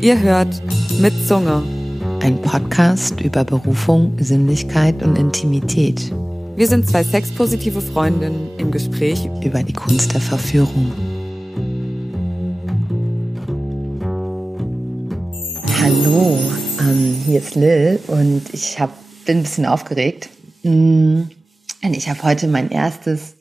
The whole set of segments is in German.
Ihr hört mit Zunge. Ein Podcast über Berufung, Sinnlichkeit und Intimität. Wir sind zwei sexpositive Freundinnen im Gespräch über die Kunst der Verführung. Hallo, ähm, hier ist Lil und ich hab, bin ein bisschen aufgeregt. Mm, ich habe heute mein erstes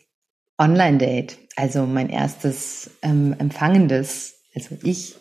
Online-Date, also mein erstes ähm, empfangendes, also ich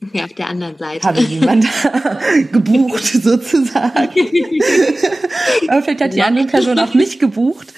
ja, auf der anderen Seite. Habe jemand gebucht, sozusagen. Aber vielleicht hat die andere Person auch mich gebucht.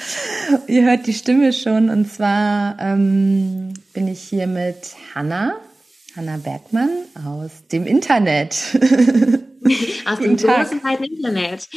Ihr hört die Stimme schon. Und zwar ähm, bin ich hier mit Hanna, Hanna Bergmann aus dem Internet. aus dem großen weiten Internet.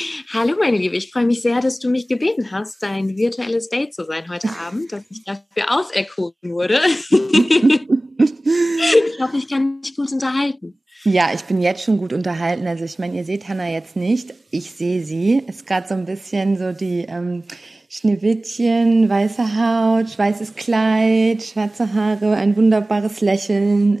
Hallo meine Liebe, ich freue mich sehr, dass du mich gebeten hast, dein virtuelles Date zu sein heute Abend, dass ich dafür auserkoren wurde. ich hoffe, ich kann mich gut unterhalten. Ja, ich bin jetzt schon gut unterhalten. Also ich meine, ihr seht Hanna jetzt nicht. Ich sehe sie. Ist gerade so ein bisschen so die ähm, Schneewittchen, weiße Haut, weißes Kleid, schwarze Haare, ein wunderbares Lächeln.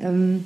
Ähm,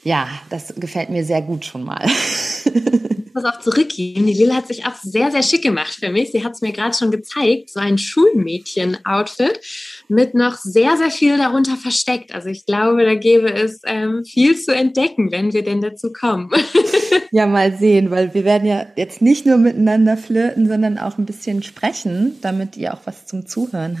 ja, das gefällt mir sehr gut schon mal. was auch zurückgeben. Die Lil hat sich auch sehr, sehr schick gemacht für mich. Sie hat es mir gerade schon gezeigt, so ein Schulmädchen-Outfit mit noch sehr, sehr viel darunter versteckt. Also ich glaube, da gäbe es ähm, viel zu entdecken, wenn wir denn dazu kommen. ja, mal sehen, weil wir werden ja jetzt nicht nur miteinander flirten, sondern auch ein bisschen sprechen, damit ihr auch was zum Zuhören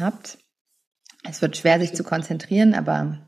habt. Es wird schwer, sich zu konzentrieren, aber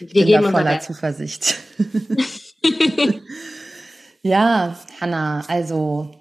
ich wir bin da voller Zuversicht. ja, Hanna, also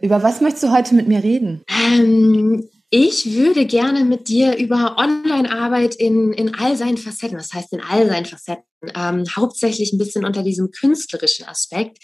über was möchtest du heute mit mir reden? Ähm, ich würde gerne mit dir über Online-Arbeit in, in all seinen Facetten, das heißt in all seinen Facetten, ähm, hauptsächlich ein bisschen unter diesem künstlerischen Aspekt,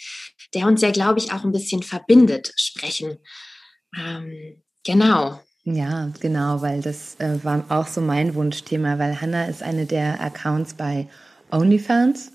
der uns ja, glaube ich, auch ein bisschen verbindet, sprechen. Ähm, genau. Ja, genau, weil das äh, war auch so mein Wunschthema, weil Hannah ist eine der Accounts bei OnlyFans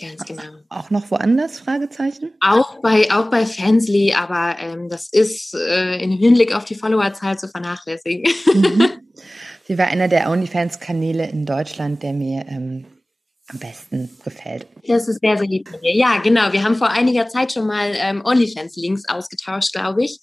Ganz genau. Auch noch woanders? Fragezeichen? Auch bei, auch bei Fansly, aber ähm, das ist äh, im Hinblick auf die Followerzahl zu vernachlässigen. Mhm. Sie war einer der OnlyFans-Kanäle in Deutschland, der mir ähm, am besten gefällt. Das ist sehr, sehr lieb. Ja, genau. Wir haben vor einiger Zeit schon mal ähm, OnlyFans-Links ausgetauscht, glaube ich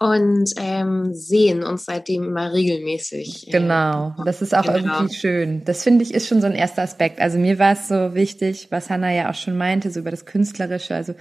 und ähm, sehen uns seitdem immer regelmäßig. Äh, genau, das ist auch genau. irgendwie schön. Das finde ich ist schon so ein erster Aspekt. Also mir war es so wichtig, was Hannah ja auch schon meinte, so über das Künstlerische, also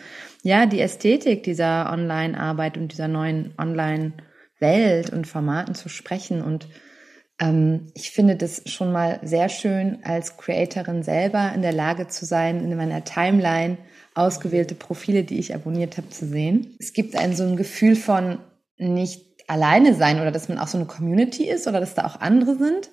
ja, die Ästhetik dieser Online-Arbeit und dieser neuen Online-Welt und Formaten zu sprechen. Und ähm, ich finde das schon mal sehr schön, als Creatorin selber in der Lage zu sein, in meiner Timeline ausgewählte Profile, die ich abonniert habe, zu sehen. Es gibt ein so ein Gefühl von nicht alleine sein oder dass man auch so eine Community ist oder dass da auch andere sind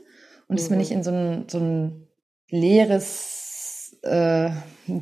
und mhm. dass man nicht mhm. in so ein, so ein leeres, äh,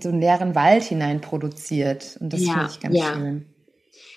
so einen leeren Wald hinein produziert. Und das ja, finde ich ganz ja. schön.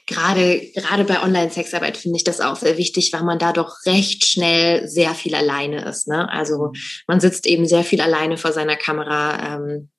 Gerade, gerade bei Online-Sexarbeit finde ich das auch sehr wichtig, weil man da doch recht schnell sehr viel alleine ist. Ne? Also man sitzt eben sehr viel alleine vor seiner Kamera ähm,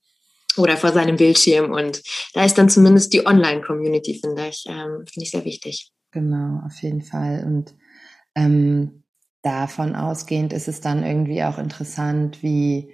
oder vor seinem Bildschirm und da ist dann zumindest die Online-Community, finde ich, ähm, finde ich sehr wichtig. Genau, auf jeden Fall. Und ähm, davon ausgehend ist es dann irgendwie auch interessant, wie,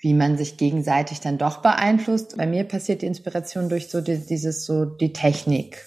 wie man sich gegenseitig dann doch beeinflusst. Bei mir passiert die Inspiration durch so die, dieses so die Technik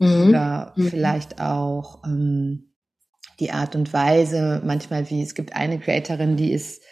mhm. oder mhm. vielleicht auch ähm, die Art und Weise. Manchmal wie es gibt eine Creatorin, die ist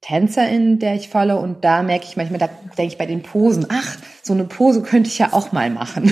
Tänzerin, der ich folge und da merke ich manchmal, da denke ich bei den Posen, ach, so eine Pose könnte ich ja auch mal machen.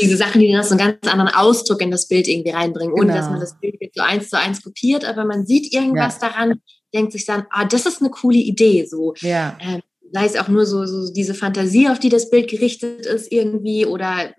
Diese Sachen, die dann so einen ganz anderen Ausdruck in das Bild irgendwie reinbringen, ohne genau. dass man das Bild so eins zu eins kopiert, aber man sieht irgendwas ja. daran, denkt sich dann, ah, das ist eine coole Idee, so. Ja. Ähm, sei es auch nur so, so diese Fantasie, auf die das Bild gerichtet ist irgendwie oder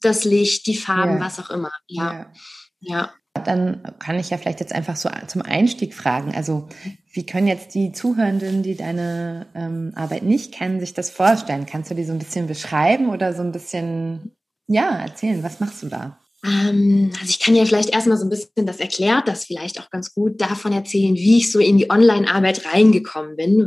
das Licht, die Farben, ja. was auch immer. Ja. ja. ja. Dann kann ich ja vielleicht jetzt einfach so zum Einstieg fragen. Also, wie können jetzt die Zuhörenden, die deine ähm, Arbeit nicht kennen, sich das vorstellen? Kannst du die so ein bisschen beschreiben oder so ein bisschen, ja, erzählen? Was machst du da? Ähm, also ich kann ja vielleicht erstmal so ein bisschen das erklärt, das vielleicht auch ganz gut davon erzählen, wie ich so in die Online-Arbeit reingekommen bin,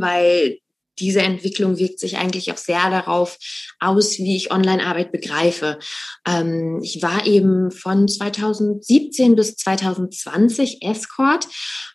weil diese Entwicklung wirkt sich eigentlich auch sehr darauf aus, wie ich Online-Arbeit begreife. Ähm, ich war eben von 2017 bis 2020 Escort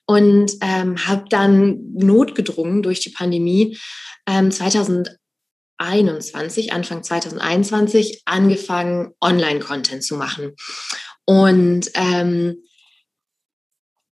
und ähm, habe dann notgedrungen durch die Pandemie ähm, 2021, Anfang 2021 angefangen, Online-Content zu machen. Und ähm,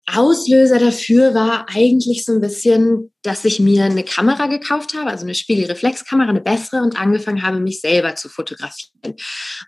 Auslöser dafür war eigentlich so ein bisschen, dass ich mir eine Kamera gekauft habe, also eine Spiegelreflexkamera, eine bessere und angefangen habe, mich selber zu fotografieren.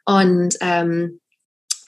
Und ähm,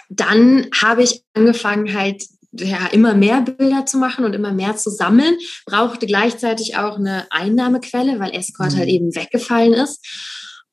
dann habe ich angefangen halt ja, immer mehr Bilder zu machen und immer mehr zu sammeln, brauchte gleichzeitig auch eine Einnahmequelle, weil Escort halt mhm. halt eben weggefallen ist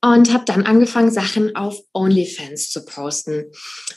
und habe dann angefangen, Sachen auf OnlyFans zu posten.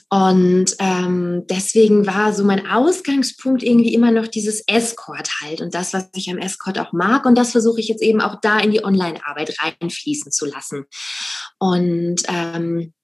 Und ähm, deswegen war so mein Ausgangspunkt irgendwie immer noch dieses Escort halt und das, was ich am Escort auch mag. Und das versuche ich jetzt eben auch da in die Online-Arbeit reinfließen zu lassen. Und ähm,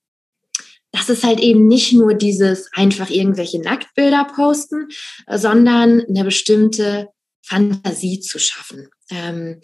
das ist halt eben nicht nur dieses einfach irgendwelche Nacktbilder posten, sondern eine bestimmte Fantasie zu schaffen. Ähm,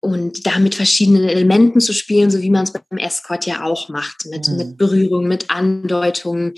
und da mit verschiedenen Elementen zu spielen, so wie man es beim Escort ja auch macht, mit, mhm. mit Berührung, mit Andeutungen.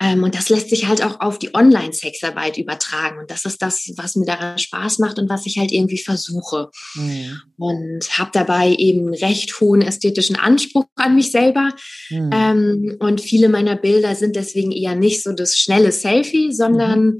Ähm, und das lässt sich halt auch auf die Online-Sexarbeit übertragen. Und das ist das, was mir daran Spaß macht und was ich halt irgendwie versuche. Mhm. Und habe dabei eben recht hohen ästhetischen Anspruch an mich selber. Mhm. Ähm, und viele meiner Bilder sind deswegen eher nicht so das schnelle Selfie, sondern mhm.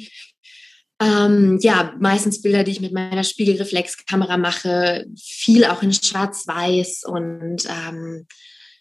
Ähm, ja, meistens Bilder, die ich mit meiner Spiegelreflexkamera mache, viel auch in Schwarz-Weiß und ähm,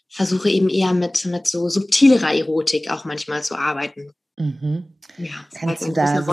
versuche eben eher mit, mit so subtilerer Erotik auch manchmal zu arbeiten. Mhm. Ja, kannst du, da so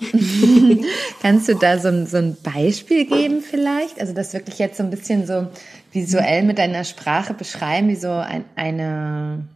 kannst du da so ein, so ein Beispiel geben vielleicht? Also das wirklich jetzt so ein bisschen so visuell mit deiner Sprache beschreiben, wie so ein, eine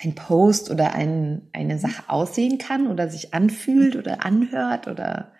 ein Post oder ein, eine Sache aussehen kann oder sich anfühlt oder anhört oder?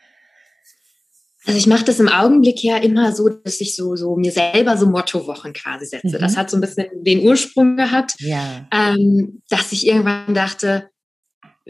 Also ich mache das im Augenblick ja immer so, dass ich so, so mir selber so Mottowochen quasi setze. Mhm. Das hat so ein bisschen den Ursprung gehabt, ja. ähm, dass ich irgendwann dachte,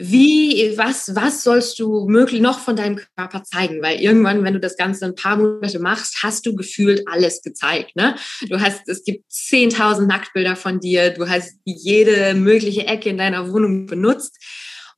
wie, was, was sollst du möglich noch von deinem Körper zeigen? Weil irgendwann, wenn du das Ganze ein paar Monate machst, hast du gefühlt alles gezeigt. Ne? Du hast, es gibt 10.000 Nacktbilder von dir, du hast jede mögliche Ecke in deiner Wohnung benutzt.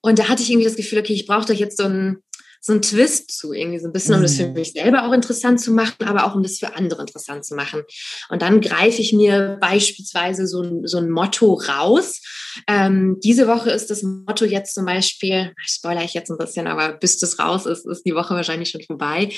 Und da hatte ich irgendwie das Gefühl, okay, ich brauche doch jetzt so ein, so ein Twist zu, irgendwie so ein bisschen, um das für mhm. mich selber auch interessant zu machen, aber auch um das für andere interessant zu machen. Und dann greife ich mir beispielsweise so ein, so ein Motto raus. Ähm, diese Woche ist das Motto jetzt zum Beispiel, spoiler ich jetzt ein bisschen, aber bis das raus ist, ist die Woche wahrscheinlich schon vorbei,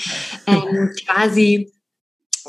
ähm, quasi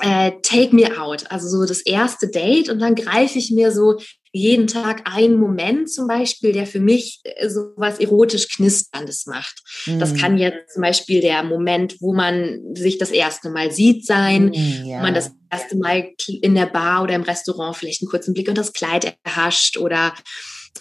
äh, Take Me Out, also so das erste Date und dann greife ich mir so jeden Tag einen Moment zum Beispiel, der für mich äh, so was erotisch Knisterndes macht. Mhm. Das kann jetzt zum Beispiel der Moment, wo man sich das erste Mal sieht sein, ja. wo man das erste Mal in der Bar oder im Restaurant vielleicht einen kurzen Blick unter das Kleid erhascht oder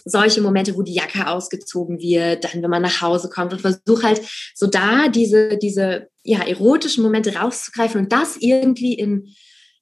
solche Momente, wo die Jacke ausgezogen wird, dann, wenn man nach Hause kommt und versuche halt so da diese, diese, ja, erotischen Momente rauszugreifen und das irgendwie in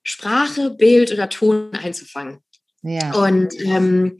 Sprache, Bild oder Ton einzufangen. Ja. Und ähm,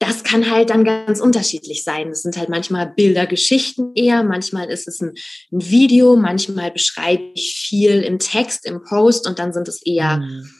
das kann halt dann ganz unterschiedlich sein. Es sind halt manchmal Bilder, Geschichten eher, manchmal ist es ein, ein, Video, manchmal beschreibe ich viel im Text, im Post und dann sind es eher mhm.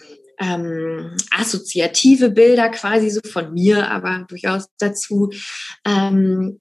ähm, assoziative Bilder quasi so von mir, aber durchaus dazu. Ähm,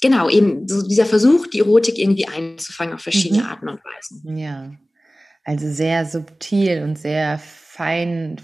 genau, eben so dieser Versuch, die Erotik irgendwie einzufangen auf verschiedene mhm. Arten und Weisen. Ja, also sehr subtil und sehr fein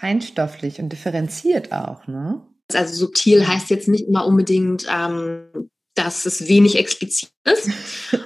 feinstofflich und differenziert auch, ne? Also subtil heißt jetzt nicht immer unbedingt, ähm, dass es wenig explizit ist.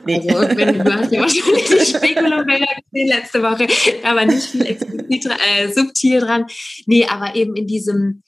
Nee. Also wenn, du hast ja wahrscheinlich die Spekulum-Bilder gesehen letzte Woche, war nicht viel explizit, äh, subtil dran. Nee, aber eben in diesem,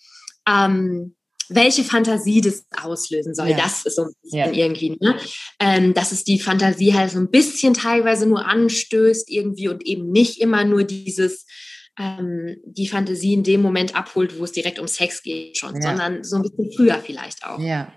ähm, welche Fantasie das auslösen soll, ja. das ist so ein bisschen ja. irgendwie, ne? Ähm, dass es die Fantasie halt so ein bisschen teilweise nur anstößt irgendwie und eben nicht immer nur dieses ähm, die Fantasie in dem Moment abholt, wo es direkt um Sex geht schon, ja. sondern so ein bisschen früher vielleicht auch. Ja.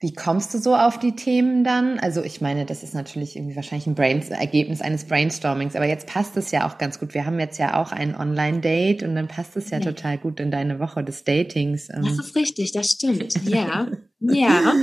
Wie kommst du so auf die Themen dann? Also ich meine, das ist natürlich irgendwie wahrscheinlich ein Brain Ergebnis eines Brainstormings, aber jetzt passt es ja auch ganz gut. Wir haben jetzt ja auch ein Online-Date und dann passt es ja, ja, total gut in deine Woche des Datings. Ähm. Das ist richtig, das stimmt. Ja, ja.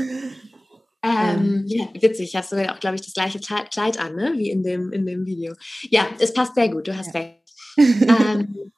Ähm, ja, witzig, hast du auch, glaube ich, das gleiche Kleid an, ne? wie in dem, in dem Video. Ja, es passt sehr gut, du hast ja. recht. Ähm,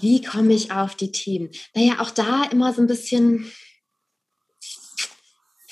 wie komme ich auf die Themen? Naja, auch da immer so ein bisschen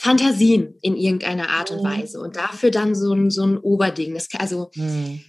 Fantasien in irgendeiner Art und mhm. Weise und dafür dann so ein, so ein Oberding. Das, also mhm.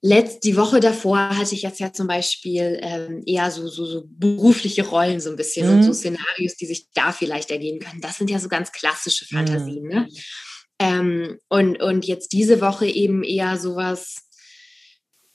letzt, die Woche davor hatte ich jetzt ja zum Beispiel ähm, eher so, so, so berufliche Rollen so ein bisschen mhm. und so mhm. Szenarios, die sich da vielleicht ergeben können. Das sind ja so ganz klassische mhm. Fantasien. Ne? Ähm, und, und jetzt diese Woche eben eher sowas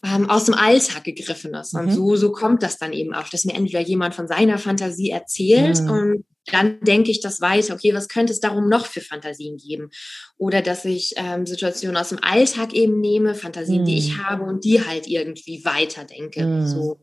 ähm, aus dem Alltag gegriffen ist. Und mhm. so, so kommt das dann eben auch, dass mir entweder jemand von seiner Fantasie erzählt mhm. und dann denke ich das weiter. Okay, was könnte es darum noch für Fantasien geben? Oder dass ich ähm, Situationen aus dem Alltag eben nehme, Fantasien, mhm. die ich mhm. habe und die halt irgendwie weiterdenke. Mhm. So.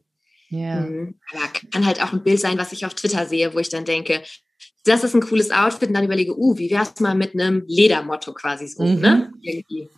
Mhm. Aber kann halt auch ein Bild sein, was ich auf Twitter sehe, wo ich dann denke, das ist ein cooles Outfit und dann überlege, uh, wie wär's mal mit einem Ledermotto quasi so, ne? Irgendwie.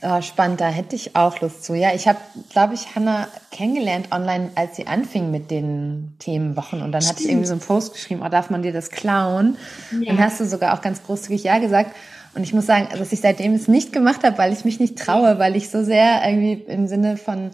Oh, spannend, da hätte ich auch Lust zu. Ja, ich habe, glaube ich, Hannah kennengelernt online, als sie anfing mit den Themenwochen. Und dann Stimmt. hatte ich irgendwie so einen Post geschrieben, oh, darf man dir das klauen? Ja. Dann hast du sogar auch ganz großzügig Ja gesagt. Und ich muss sagen, dass ich seitdem es nicht gemacht habe, weil ich mich nicht traue, weil ich so sehr irgendwie im Sinne von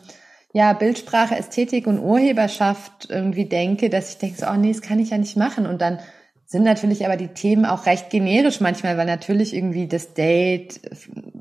ja, Bildsprache, Ästhetik und Urheberschaft irgendwie denke, dass ich denke so, oh nee, das kann ich ja nicht machen. Und dann sind natürlich aber die Themen auch recht generisch manchmal, weil natürlich irgendwie das Date,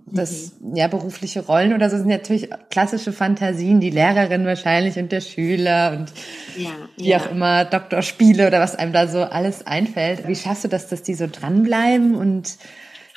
das mhm. ja berufliche Rollen oder so sind natürlich klassische Fantasien, die Lehrerin wahrscheinlich und der Schüler und ja, wie ja. auch immer Doktorspiele oder was einem da so alles einfällt. Wie schaffst du das, dass die so dranbleiben und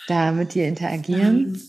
da mit dir interagieren? Ähm,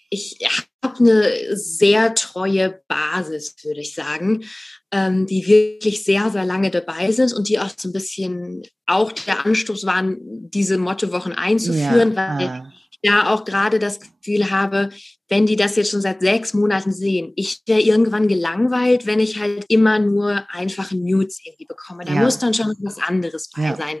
ich habe eine sehr treue Basis, würde ich sagen ähm, die wirklich sehr, sehr lange dabei sind und die auch so ein bisschen auch der Anstoß waren, diese Mottowochen einzuführen, ja. weil ah. ich da auch gerade das Gefühl habe, wenn die das jetzt schon seit sechs Monaten sehen, ich wäre irgendwann gelangweilt, wenn ich halt immer nur einfache Nudes irgendwie bekomme. Da ja. muss dann schon was anderes bei ja. sein.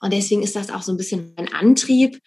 Und deswegen ist das auch so ein bisschen mein Antrieb.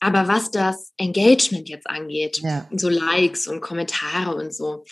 Aber was das Engagement jetzt angeht, ja. so Likes und Kommentare und so,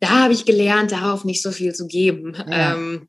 da habe ich gelernt, darauf nicht so viel zu geben, ja. ähm,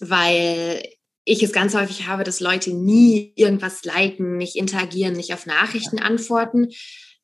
weil ich es ganz häufig habe, dass Leute nie irgendwas liken, nicht interagieren, nicht auf Nachrichten ja. antworten,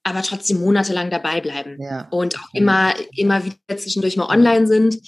aber trotzdem monatelang dabei bleiben ja. und auch immer, immer wieder zwischendurch mal online sind,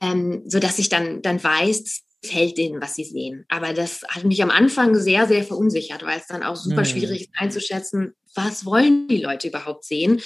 ähm, so dass ich dann, dann weiß, es hält denen, was sie sehen. Aber das hat mich am Anfang sehr, sehr verunsichert, weil es dann auch super mhm. schwierig ist einzuschätzen, was wollen die Leute überhaupt sehen.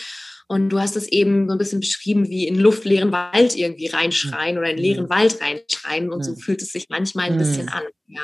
Und du hast es eben so ein bisschen beschrieben, wie in luftleeren Wald irgendwie reinschreien oder in leeren Wald reinschreien. Und so fühlt es sich manchmal ein bisschen an, ja.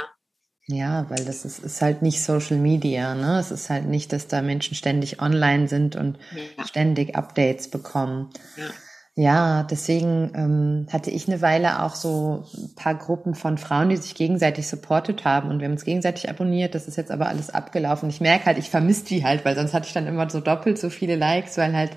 Ja, weil das ist, ist halt nicht Social Media, ne? Es ist halt nicht, dass da Menschen ständig online sind und ja. ständig Updates bekommen. Ja. Ja, deswegen ähm, hatte ich eine Weile auch so ein paar Gruppen von Frauen, die sich gegenseitig supportet haben und wir haben uns gegenseitig abonniert. Das ist jetzt aber alles abgelaufen. Ich merke halt, ich vermisse die halt, weil sonst hatte ich dann immer so doppelt so viele Likes, weil halt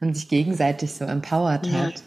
man sich gegenseitig so empowert ja. hat.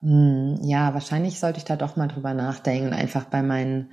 Hm, ja, wahrscheinlich sollte ich da doch mal drüber nachdenken, einfach bei meinen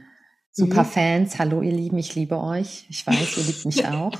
Superfans. Mhm. Hallo, ihr Lieben, ich liebe euch. Ich weiß, ihr liebt mich auch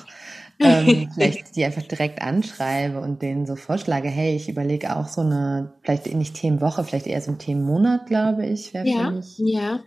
ähm, vielleicht die einfach direkt anschreibe und denen so vorschlage, hey, ich überlege auch so eine, vielleicht nicht Themenwoche, vielleicht eher so ein Themenmonat, glaube ich, wäre ja, für mich. Ja,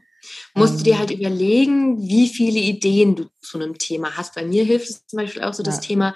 Musst du dir ähm. halt überlegen, wie viele Ideen du zu einem Thema hast. Bei mir hilft es zum Beispiel auch so, ja. das Thema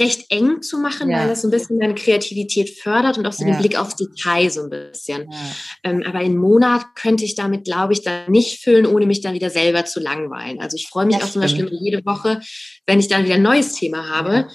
recht eng zu machen, ja. weil das so ein bisschen deine Kreativität fördert und auch so ja. den Blick aufs Detail so ein bisschen. Ja. Ähm, aber einen Monat könnte ich damit, glaube ich, dann nicht füllen, ohne mich dann wieder selber zu langweilen. Also ich freue mich auch zum Beispiel jede Woche, wenn ich dann wieder ein neues Thema habe,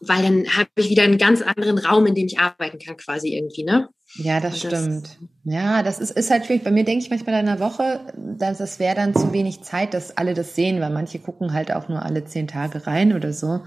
weil dann habe ich wieder einen ganz anderen Raum, in dem ich arbeiten kann, quasi irgendwie, ne? Ja, das, das stimmt. Ja, das ist, ist halt schwierig. Bei mir denke ich manchmal in einer Woche, dass es wäre dann zu wenig Zeit, dass alle das sehen, weil manche gucken halt auch nur alle zehn Tage rein oder so.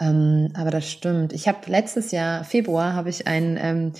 Ähm, aber das stimmt. Ich habe letztes Jahr, Februar, habe ich einen, ähm,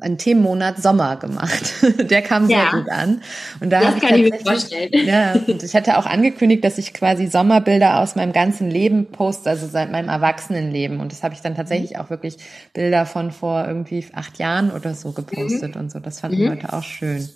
einen Themenmonat Sommer gemacht. Der kam ja, sehr gut an. Und da das kann ich mir vorstellen. Ja, und ich hatte auch angekündigt, dass ich quasi Sommerbilder aus meinem ganzen Leben poste, also seit meinem Erwachsenenleben. Und das habe ich dann tatsächlich mhm. auch wirklich Bilder von vor irgendwie acht Jahren oder so gepostet mhm. und so. Das fanden mhm. Leute auch schön.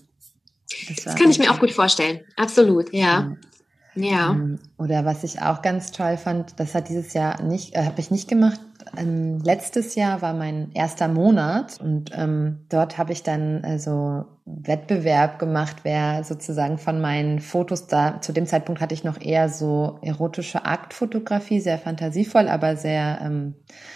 Das, das kann ich mir auch gut vorstellen. Absolut, ja. Ja. Ähm, oder was ich auch ganz toll fand, das hat dieses Jahr nicht, äh, habe ich nicht gemacht. Ähm, letztes Jahr war mein erster Monat und ähm, dort habe ich dann also Wettbewerb gemacht, wer sozusagen von meinen Fotos da, zu dem Zeitpunkt hatte ich noch eher so erotische Aktfotografie, sehr fantasievoll, aber sehr ähm,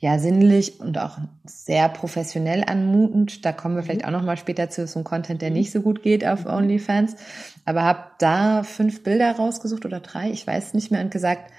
ja sinnlich und auch sehr professionell anmutend. Da kommen wir vielleicht mhm. auch noch mal später zu so einem Content, der mhm. nicht so gut geht auf mhm. OnlyFans. Aber habe da fünf Bilder rausgesucht oder drei, ich weiß nicht mehr, und gesagt,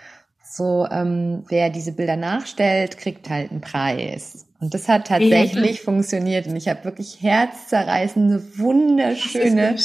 so ähm, wer diese Bilder nachstellt, kriegt halt einen Preis. Und das hat tatsächlich ja. funktioniert. Und ich habe wirklich herzzerreißende, wunderschöne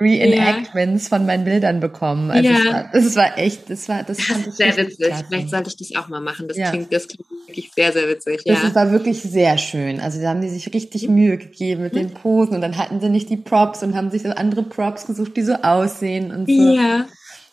Reenactments ja. von meinen Bildern bekommen. Also ja. es, war, es war echt, das war, das, das ich sehr witzig. Klasse. Vielleicht sollte ich das auch mal machen. Das klingt, das klingt wirklich sehr, sehr witzig. Ja. Das war wirklich sehr schön. Also da haben die sich richtig mhm. Mühe gegeben mit mhm. den Posen und dann hatten sie nicht die Props und haben sich so andere Props gesucht, die so aussehen und so. Ja.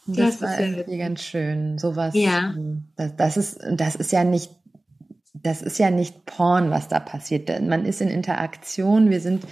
Das, das war irgendwie ganz schön. Sowas. Ja. Das, das ist, das ist ja nicht das ist ja nicht Porn, was da passiert. Man ist in Interaktion, wir sind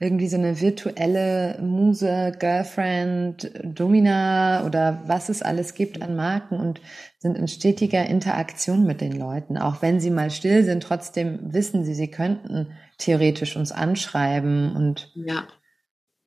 irgendwie so eine virtuelle Muse, Girlfriend, Domina oder was es alles gibt an Marken und sind in stetiger Interaktion mit den Leuten. Auch wenn sie mal still sind, trotzdem wissen sie, sie könnten theoretisch uns anschreiben und ja.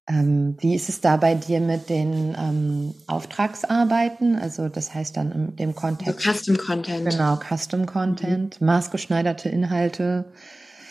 Ähm, wie ist es da bei dir mit den ähm, Auftragsarbeiten? Also das heißt dann im dem Content. So Custom Content. Genau, Custom Content, mhm. maßgeschneiderte Inhalte.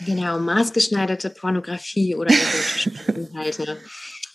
Genau, maßgeschneiderte Pornografie oder Inhalte.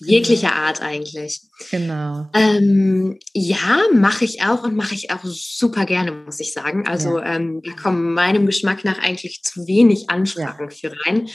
Jeglicher Art eigentlich. Genau. Ähm, ja, mache ich auch und mache ich auch super gerne, muss ich sagen. Also ja. ähm, da kommen meinem Geschmack nach eigentlich zu wenig Anfragen ja. für rein,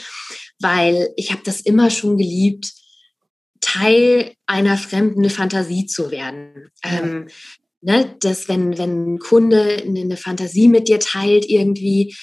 weil ich habe das immer schon geliebt, Teil einer fremden Fantasie zu werden. Ja. Ähm, ne, dass wenn, wenn ein Kunde eine Fantasie mit dir teilt irgendwie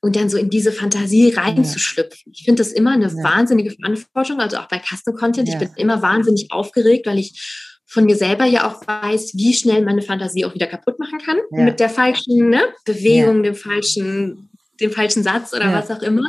und dann so in diese Fantasie reinzuschlüpfen. Ja. Ich finde das immer eine ja. wahnsinnige Verantwortung, also auch bei Custom Content. Ich bin immer wahnsinnig aufgeregt, weil ich von mir selber ja auch weiß, wie schnell meine Fantasie auch wieder kaputt machen kann mit der falschen ne, Bewegung, dem falschen, dem falschen Satz oder was auch immer.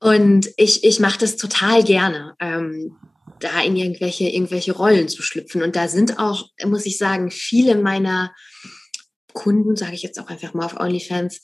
Und ich, ich mache das total gerne. Ähm, da in irgendwelche, irgendwelche Rollen zu schlüpfen. Und da sind auch, muss ich sagen, viele meiner Kunden, sage ich jetzt auch einfach mal auf OnlyFans,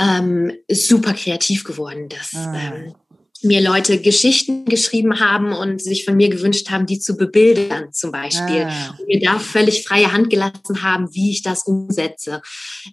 ähm, super kreativ geworden, dass ah. ähm, mir Leute Geschichten geschrieben haben und sich von mir gewünscht haben, die zu bebildern zum Beispiel. Ah. Und mir da völlig freie Hand gelassen haben, wie ich das umsetze.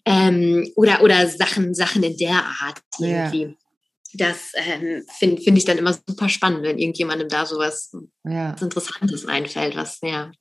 Ähm, oder, oder Sachen, Sachen in der Art irgendwie. Ja das ähm, finde find ich dann immer super spannend, wenn irgendjemandem da sowas ja. was Interessantes einfällt, was, ja.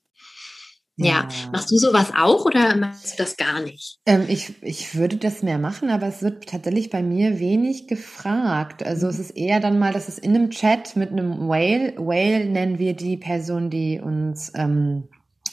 Ja. ja. machst du sowas auch oder machst du das gar nicht? Ähm, ich, ich würde das mehr machen, aber es wird tatsächlich bei mir wenig gefragt. Also es ist eher dann mal, dass es in einem Chat mit einem Whale, Whale nennen wir die Person, die uns ähm,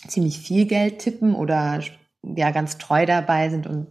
ziemlich viel Geld tippen oder ja ganz treu dabei sind und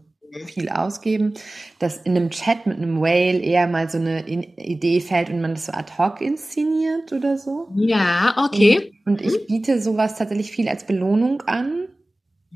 viel ausgeben, dass in einem Chat mit einem Whale eher mal so eine Idee fällt und man das so ad hoc inszeniert oder so. Ja, okay. Und, und ich mhm. biete sowas tatsächlich viel als Belohnung an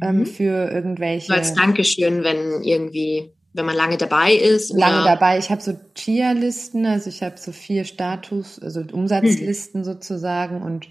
ähm, mhm. für irgendwelche. So als Dankeschön, wenn irgendwie wenn man lange dabei ist. Lange oder? dabei. Ich habe so Chia-Listen, also ich habe so vier Status, also Umsatzlisten mhm. sozusagen und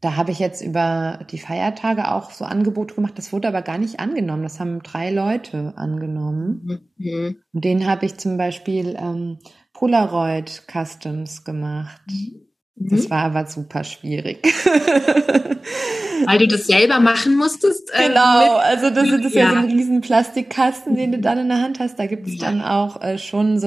da habe ich jetzt über die Feiertage auch so Angebote gemacht. Das wurde aber gar nicht angenommen. Das haben drei Leute angenommen. Mhm. Und denen habe ich zum Beispiel ähm, Polaroid Customs gemacht. Mhm. Das war aber super schwierig. Weil du das selber machen musstest? Äh, genau, also das, das ist ja. ja. so ein riesen Plastikkasten, den du dann in der Hand hast. Da gibt es ja. dann auch äh, schon so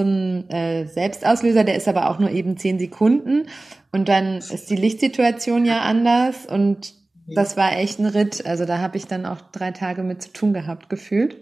einen äh, Selbstauslöser, der ist aber auch nur eben zehn Sekunden. Und dann ist die Lichtsituation ja anders und das war echt ein Ritt. Also da habe ich dann auch drei Tage mit zu tun gehabt, gefühlt.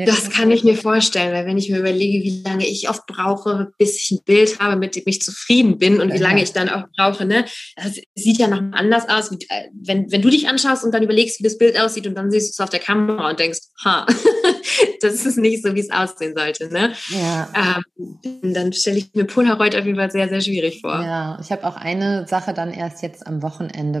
Das kann ich mir vorstellen, weil wenn ich mir überlege, wie lange ich oft brauche, bis ich ein Bild habe, mit dem ich zufrieden bin und wie lange ich dann auch brauche, ne? Das sieht ja noch anders aus, wie, äh, wenn, wenn du dich anschaust und dann überlegst, wie das Bild aussieht und dann siehst du es auf der Kamera und denkst, ha, das ist nicht so, wie es aussehen sollte, ne? Ja. Ähm, dann stelle ich mir Polaroid auf jeden Fall sehr, sehr schwierig vor. Ja, ich habe auch eine Sache dann erst jetzt am Wochenende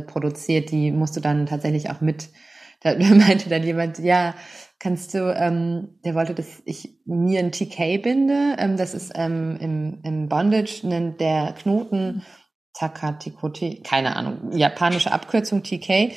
produziert, die musst du dann tatsächlich auch mit da meinte dann jemand, ja, kannst du, ähm, der wollte, dass ich mir ein TK binde. Ähm, das ist ähm, im, im Bondage nennt der Knoten Takatikote, keine Ahnung, japanische Abkürzung TK,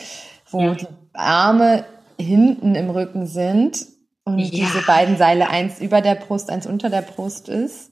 wo ja. die Arme hinten im Rücken sind und ja. diese beiden Seile eins über der Brust, eins unter der Brust ist.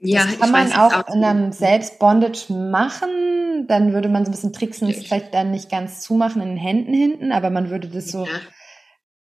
Ja, das kann man auch, auch in einem Selbstbondage machen. Dann würde man so ein bisschen tricksen, es vielleicht dann nicht ganz zumachen in den Händen hinten, aber man würde das so, ja.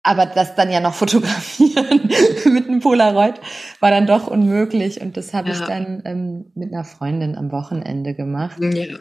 aber das dann ja noch fotografieren mit einem Polaroid war dann doch unmöglich und das habe ja. ich dann ähm, mit einer Freundin am Wochenende gemacht. Ja.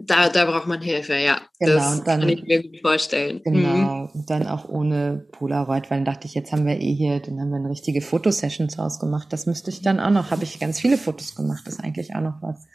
Da, da braucht man Hilfe, ja. Genau, das dann, kann ich mir gut vorstellen. Genau, mhm. und dann auch ohne Polaroid, weil dann dachte ich, jetzt haben wir eh hier, dann haben wir eine richtige Fotosession zu Hause gemacht. Das müsste ich dann auch noch, habe ich ganz viele Fotos gemacht, das ist eigentlich auch noch was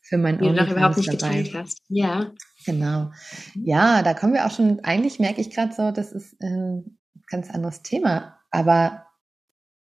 für mein Die du noch überhaupt nicht dabei. geteilt hast. Ja. Genau. Ja, da kommen wir auch schon, eigentlich merke ich gerade so, das ist ein ganz anderes Thema, aber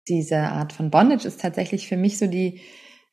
diese Art von Bondage ist tatsächlich für mich so die,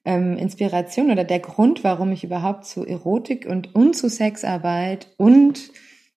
ähm, Inspiration oder der Grund, warum ich überhaupt zu Erotik und, und zu Sexarbeit und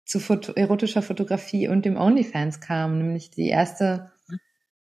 zu Foto erotischer Fotografie und dem OnlyFans kam. Nämlich die erste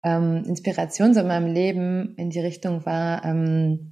ähm, Inspiration so in meinem Leben in die Richtung war ähm,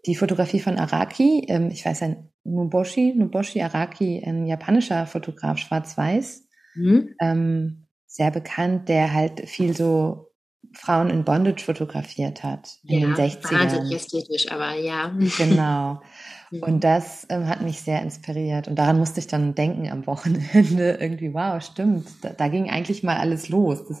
die Fotografie von Araki. Ähm, ich weiß ein Noboshi, Noboshi Araki, ein japanischer Fotograf, schwarz-weiß. Mhm. Ähm, sehr bekannt, der halt viel so Frauen in Bondage fotografiert hat in ja, den 60ern. Wahnsinnig ästhetisch, aber ja. Genau. Mhm. Und das ähm, hat mich sehr inspiriert. Und daran musste ich dann denken am Wochenende. Irgendwie, wow, stimmt. Da, da ging eigentlich mal alles los. Das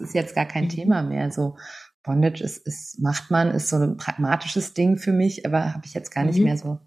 ist jetzt gar kein mhm. Thema mehr. So Bondage ist, ist, macht man, ist so ein pragmatisches Ding für mich, aber habe ich jetzt gar nicht mhm. mehr so,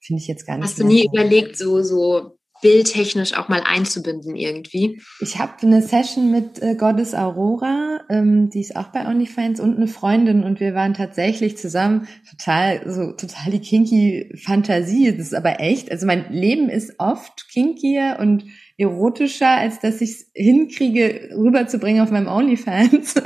finde ich jetzt gar nicht Hast du nie so. überlegt, so, so bildtechnisch auch mal einzubinden irgendwie. Ich habe eine Session mit äh, Goddess Aurora, ähm, die ist auch bei OnlyFans und eine Freundin und wir waren tatsächlich zusammen total so total die kinky Fantasie. Das ist aber echt. Also mein Leben ist oft kinkier und erotischer, als dass ich es hinkriege, rüberzubringen auf meinem OnlyFans.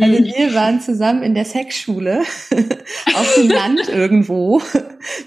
Also wir waren zusammen in der Sexschule auf dem Land irgendwo,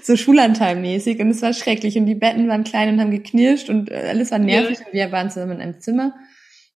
so Schullandheimmäßig und es war schrecklich und die Betten waren klein und haben geknirscht und äh, alles war nervig ja. und wir waren zusammen in einem Zimmer.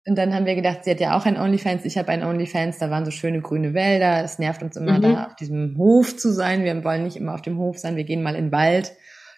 Und dann haben wir gedacht, sie hat ja auch ein OnlyFans, ich habe ein OnlyFans, da waren so schöne grüne Wälder, es nervt uns immer mhm. da auf diesem Hof zu sein, wir wollen nicht immer auf dem Hof sein, wir gehen mal in den Wald.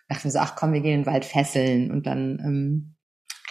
Dachten wir so, ach komm, wir gehen in den Wald fesseln und dann ähm,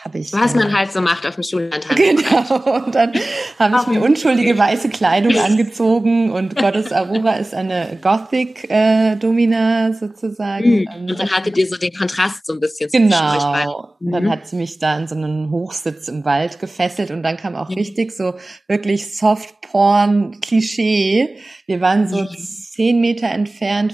habe ich. Was man halt so macht auf dem Schullandheim. Genau. Und dann habe ich mir unschuldige weiße Kleidung angezogen und Goddess Aurora ist eine Gothic-Domina äh, sozusagen. Mhm. Und dann hattet ihr so den Kontrast so ein bisschen. Genau. Und dann mhm. hat sie mich da in so einen Hochsitz im Wald gefesselt und dann kam auch mhm. richtig so wirklich Soft-Porn-Klischee. Wir waren so mhm. zehn Meter entfernt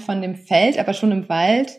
von dem Feld, aber schon im Wald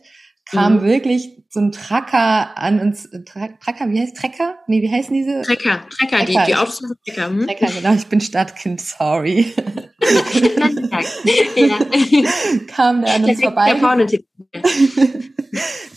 kam mhm. wirklich so ein Tracker an uns, Tracker, wie heißt Trecker? Nee, wie heißen diese? Trecker, Trecker, die, die sind Trecker. Hm? Trecker, genau, ich bin Stadtkind, sorry. ja. kam der an uns vorbei.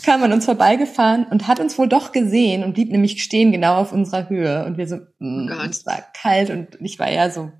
kam an uns vorbeigefahren und hat uns wohl doch gesehen und blieb nämlich stehen genau auf unserer Höhe und wir so, mh, oh mm, es war kalt und ich war ja so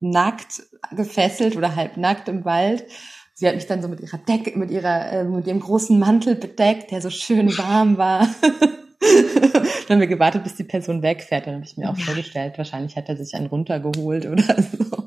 nackt gefesselt oder halb nackt im Wald sie hat mich dann so mit ihrer Decke, mit ihrer, äh, mit dem großen Mantel bedeckt, der so schön warm war. dann haben wir gewartet, bis die Person wegfährt. Dann habe ich mir auch vorgestellt, wahrscheinlich hat er sich einen runtergeholt oder so.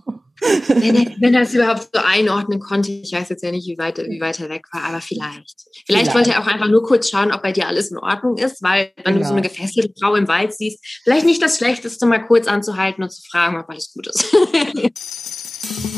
Wenn er es überhaupt so einordnen konnte, ich weiß jetzt ja nicht, wie weit, wie weit er weg war, aber vielleicht. vielleicht. Vielleicht wollte er auch einfach nur kurz schauen, ob bei dir alles in Ordnung ist, weil wenn genau. du so eine gefesselte Frau im Wald siehst, vielleicht nicht das Schlechteste, mal kurz anzuhalten und zu fragen, ob alles gut ist.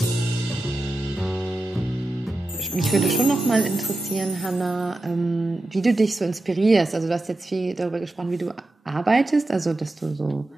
mich würde schon noch mal interessieren, Hanna, ähm, wie du dich so inspirierst. Also du hast jetzt viel darüber gesprochen, wie du arbeitest, also dass du so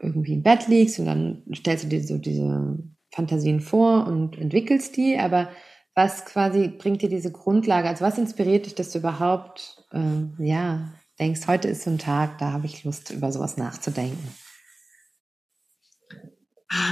irgendwie im Bett liegst und dann stellst du dir so diese Fantasien vor und entwickelst die. Aber was quasi bringt dir diese Grundlage? Also was inspiriert dich, dass du überhaupt äh, ja denkst, heute ist so ein Tag, da habe ich Lust, über sowas nachzudenken?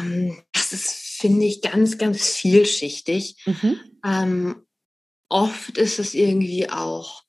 Um, ähm, das ist finde ich ganz, ganz vielschichtig. Mhm. Ähm, oft ist es irgendwie auch,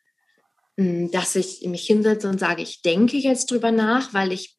hm, dass ich mich hinsetze und sage, ich denke jetzt drüber nach, weil ich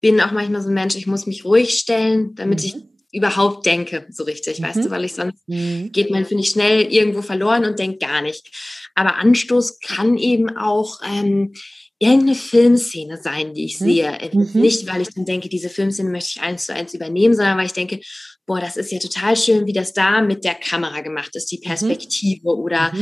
bin auch manchmal so ein Mensch, ich muss mich ruhig stellen, damit mhm. ich überhaupt denke, so richtig, mhm. weißt du, weil ich sonst mhm. geht man, finde ich, schnell irgendwo verloren und denkt gar nicht. Aber Anstoß kann eben auch ähm, irgendeine Filmszene sein, die ich mhm. sehe. Mhm. Nicht, weil ich dann denke, diese Filmszene möchte ich eins zu eins übernehmen, sondern weil ich denke, boah, das ist ja total schön, wie das da mit der Kamera gemacht ist, die mhm. Perspektive mhm. oder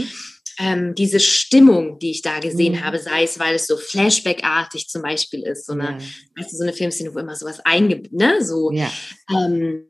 ähm, diese Stimmung, die ich da gesehen mhm. habe, sei es, weil es so Flashback-artig zum Beispiel ist, so eine, ja. weißt du, so eine Filmszene, wo immer sowas eingibt, ne, so, ja. ähm,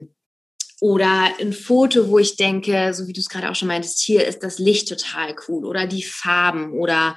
oder ein Foto, wo ich denke, so wie du es gerade auch schon meintest, hier ist das Licht total cool oder die Farben oder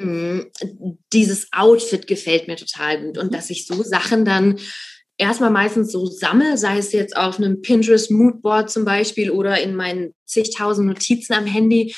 mh, dieses Outfit gefällt mir total gut und mhm. dass ich so Sachen dann erstmal meistens so sammle, sei es jetzt auf einem Pinterest Moodboard zum Beispiel oder in meinen zigtausend Notizen am Handy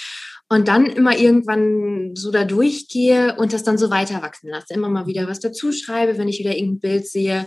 und dann immer irgendwann so da durchgehe und das dann so weiter wachsen lasse. Immer mal wieder was dazu schreibe, wenn ich wieder irgendein Bild sehe.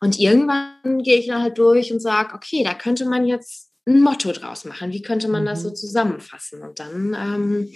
Und irgendwann gehe ich dann halt durch und sage, okay, da könnte man jetzt ein Motto draus machen. Wie könnte man das so mhm. zusammenfassen? Und dann ähm,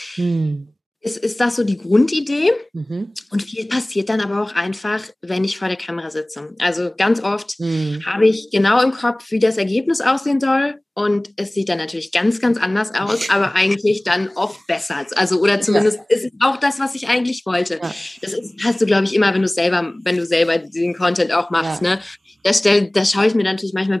hm ist, ist das so die Grundidee. Mhm. Und viel passiert dann aber auch einfach, wenn ich vor der Kamera sitze. Also ganz oft mhm. habe ich genau im Kopf, wie das Ergebnis aussehen soll. Und es sieht dann natürlich ganz, ganz anders aus, aber eigentlich dann oft besser. Also, oder zumindest ja. ist es auch das, was ich eigentlich wollte. Ja. Das ist, hast du, glaube ich, immer, wenn du selber, wenn du selber den Content auch machst, ja. ne? Da, stell, da schaue ich mir dann natürlich manchmal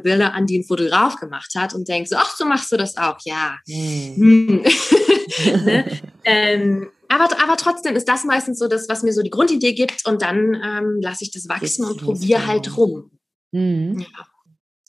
Bilder an, die ein Fotograf gemacht hat und denke so, ach, so machst du das auch, ja. Mhm. ne? ähm, aber, aber trotzdem ist das meistens so das, was mir so die Grundidee gibt und dann ähm, lasse ich das wachsen und probiere halt rum. Mhm.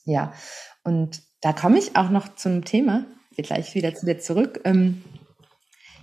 Ja. ja, und da komme ich auch noch zum Thema, gleich wieder zu dir zurück. Ähm,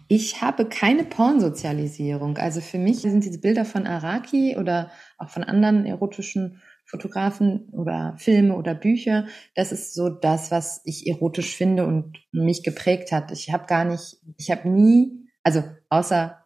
ich habe keine Pornsozialisierung. Also für mich sind diese Bilder von Araki oder auch von anderen erotischen Fotografen oder Filme oder Bücher, das ist so das, was ich erotisch finde und mich geprägt hat. Ich habe gar nicht, ich habe nie, also außer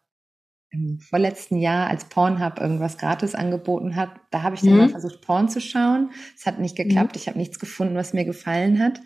im vorletzten Jahr, als Pornhub irgendwas gratis angeboten hat, da habe ich dann mhm. mal versucht, Porn zu schauen. Es hat nicht geklappt. Mhm. Ich habe nichts gefunden, was mir gefallen hat.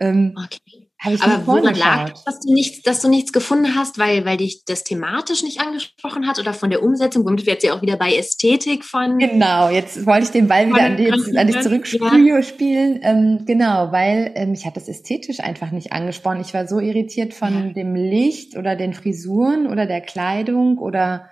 Ähm, okay. Aber woran lag das, dass du nichts, dass du nichts gefunden hast, weil, weil dich das thematisch nicht angesprochen hat oder von der Umsetzung? Womit wir jetzt ja auch wieder bei Ästhetik von. Genau, jetzt wollte ich den Ball wieder an, die, an dich zurückspielen. Ja. Ähm, genau, weil ähm, mich hat das ästhetisch einfach nicht angesprochen. Ich war so irritiert von ja. dem Licht oder den Frisuren oder der Kleidung oder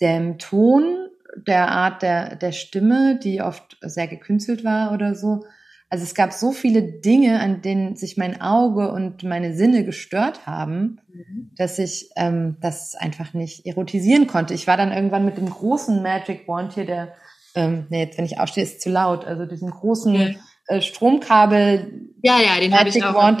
dem Ton, der Art der, der Stimme, die oft sehr gekünstelt war oder so also es gab so viele Dinge, an denen sich mein Auge und meine Sinne gestört haben, mhm. dass ich ähm, das einfach nicht erotisieren konnte. Ich war dann irgendwann mit dem großen Magic Wand hier, der, ähm, nee, jetzt wenn ich aufstehe, ist zu laut, also diesen großen ja. äh, Stromkabel ja, ja, den Magic ich Wand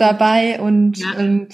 dabei und, ja. und,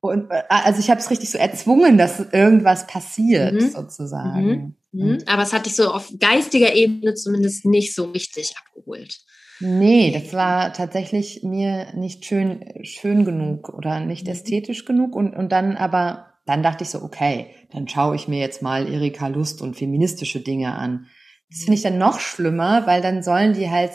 und äh, also ich habe es richtig so erzwungen, dass irgendwas passiert mhm. sozusagen. Mhm. mhm. Aber es hat dich so auf geistiger Ebene zumindest nicht so richtig abgeholt. Nee, das war tatsächlich mir nicht schön, schön genug oder nicht mhm. ästhetisch genug und, und dann aber, dann dachte ich so, okay, dann schaue ich mir jetzt mal Erika Lust und feministische Dinge an. Das finde ich dann noch schlimmer, weil dann sollen die halt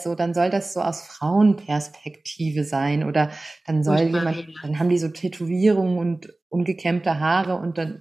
so, dann soll das so aus Frauenperspektive sein oder dann soll jemand, dann haben die so Tätowierungen und ungekämmte Haare und dann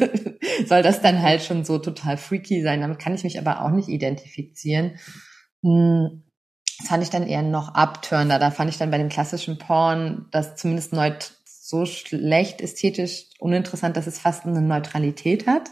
soll das dann halt schon so total freaky sein. Damit kann ich mich aber auch nicht identifizieren. Hm, das fand ich dann eher noch abtörender. Da fand ich dann bei dem klassischen Porn das zumindest neut so schlecht ästhetisch uninteressant, dass es fast eine Neutralität hat.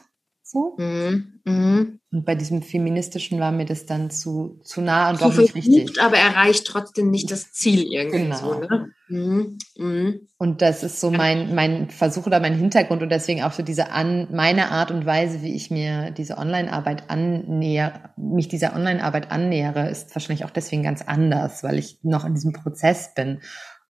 So. Mhm. Mhm. Und bei diesem feministischen war mir das dann zu, zu nah und zu doch nicht richtig. Aber erreicht trotzdem nicht das Ziel irgendwie. Genau. So, ne? mhm. Mhm. Und das ist so mein, mein Versuch oder mein Hintergrund und deswegen auch so diese an, meine Art und Weise, wie ich mir diese Online-Arbeit annähere, mich dieser Online-Arbeit annähere, ist wahrscheinlich auch deswegen ganz anders, weil ich noch in diesem Prozess bin.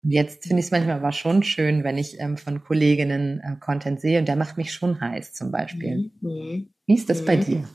Jetzt finde ich es manchmal aber schon schön, wenn ich ähm, von Kolleginnen äh, Content sehe und der macht mich schon heiß zum Beispiel. Mhm. Wie ist das mhm. bei dir?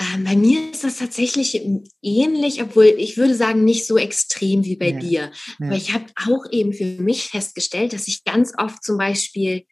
Ähm, bei mir ist das tatsächlich ähnlich, obwohl ich würde sagen, nicht so extrem wie bei ja. dir. Aber ja. ich habe auch eben für mich festgestellt, dass ich ganz oft zum Beispiel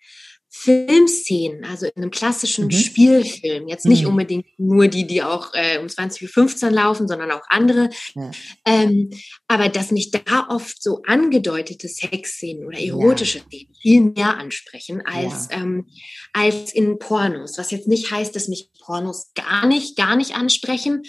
Filmszenen, also in einem klassischen mhm. Spielfilm, jetzt nicht mhm. unbedingt nur die, die auch äh, um 20.15 Uhr laufen, sondern auch andere, ja. ähm, aber dass mich da oft so angedeutete Sexszenen oder erotische ja. Szenen viel mehr ansprechen als, ja. ähm, als in Pornos, was jetzt nicht heißt, dass mich Pornos gar nicht, gar nicht ansprechen.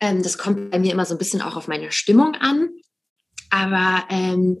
Ähm, das kommt bei mir immer so ein bisschen auch auf meine Stimmung an. Aber ähm,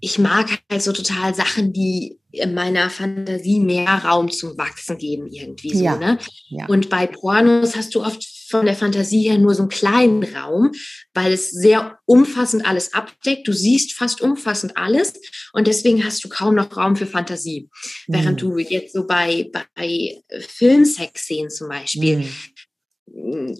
ich mag halt so total Sachen, die in meiner Fantasie mehr Raum zum Wachsen geben, irgendwie so. Ja, Ne? ja. Und bei Pornos hast du oft von der Fantasie her nur so einen kleinen Raum, weil es sehr umfassend alles abdeckt. Du siehst fast umfassend alles und deswegen hast du kaum noch Raum für Fantasie. Während Mhm. du jetzt so bei, bei Filmsex-Szenen zum Beispiel, Mhm.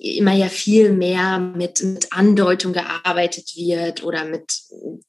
Immer ja viel mehr mit, mit Andeutung gearbeitet wird oder mit,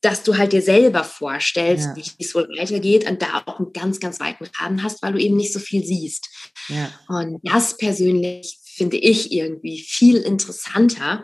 dass du halt dir selber vorstellst, Ja. wie es wohl weitergeht und da auch einen ganz, ganz weiten Rahmen hast, weil du eben nicht so viel siehst. Ja. Und das persönlich finde ich irgendwie viel interessanter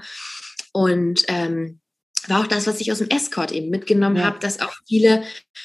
und ähm, war auch das, was ich aus dem Escort eben mitgenommen Ja. habe, dass auch viele,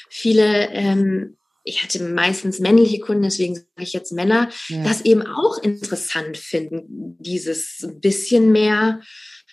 viele, ähm, ich hatte meistens männliche Kunden, deswegen sage ich jetzt Männer, Ja. das eben auch interessant finden, dieses bisschen mehr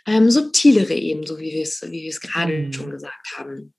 ähm, subtilere eben, so wie wir es, wie wir es gerade Mhm. schon gesagt haben.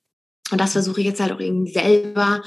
Und das versuche ich jetzt halt auch irgendwie selber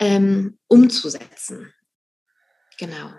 ähm, umzusetzen. Genau.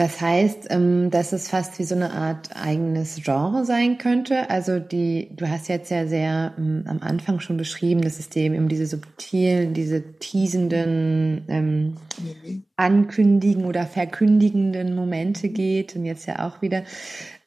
Das heißt, ähm, dass es fast wie so eine Art eigenes Genre sein könnte. Also die, du hast jetzt ja sehr ähm, am Anfang schon beschrieben, dass es eben um diese subtilen, diese teasenden, ähm, Mhm. ankündigen oder verkündigenden Momente geht und jetzt ja auch wieder.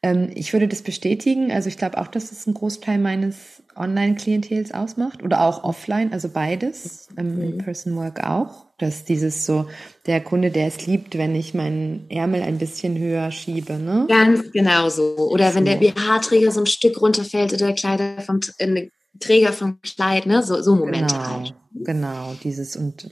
Ähm, ich würde das bestätigen. Also ich glaube auch, dass es einen Großteil meines Online-Klientels ausmacht oder auch offline, also beides, ähm, Mhm. In-Person-Work auch. Dass dieses so, der Kunde, der es liebt, wenn ich meinen Ärmel ein bisschen höher schiebe, ne? Ganz genau so. Oder wenn der. BH-Träger so ein Stück runterfällt oder der Kleider vom äh, Träger vom Kleid, ne? So, so Momente Genau, halt. genau, dieses und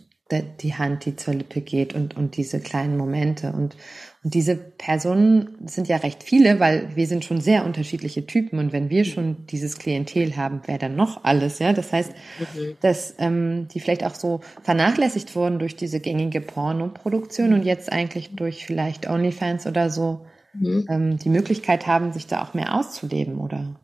die Hand, die zur Lippe geht und, und diese kleinen Momente. Und, und diese Personen sind ja recht viele, weil wir sind schon sehr unterschiedliche Typen. Und wenn wir schon dieses Klientel haben, wer dann noch alles, ja? Das heißt, Mhm. dass ähm, die vielleicht auch so vernachlässigt wurden durch diese gängige Pornoproduktion und jetzt eigentlich durch vielleicht OnlyFans oder so Mhm. ähm, die Möglichkeit haben, sich da auch mehr auszuleben oder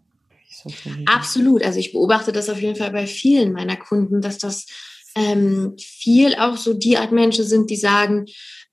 Media. Absolut. Also ich beobachte das auf jeden Fall bei vielen meiner Kunden, dass das ähm, viel auch so die Art Menschen sind, die sagen,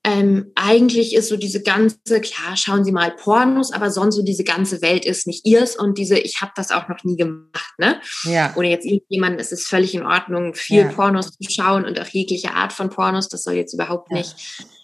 ähm, eigentlich ist so diese ganze, klar, schauen Sie mal Pornos, aber sonst so diese ganze Welt ist nicht ihrs und diese, ich habe das auch noch nie gemacht, ne? Ja, Oder jetzt irgendjemand, es ist völlig in Ordnung, viel Ja. Pornos zu schauen und auch jegliche Art von Pornos, das soll jetzt überhaupt Ja. nicht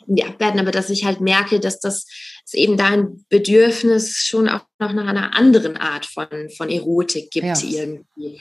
in die abwerten, aber dass ich halt merke, dass das es eben da ein Bedürfnis schon auch noch nach einer anderen Art von, von Erotik gibt Ja. irgendwie.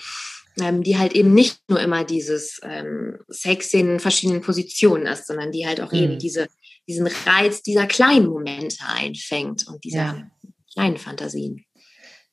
Ähm, die halt eben nicht nur immer dieses ähm, Sex in verschiedenen Positionen ist, sondern die halt auch Mhm. eben diese, diesen Reiz dieser kleinen Momente einfängt und dieser Ja. kleinen Fantasien.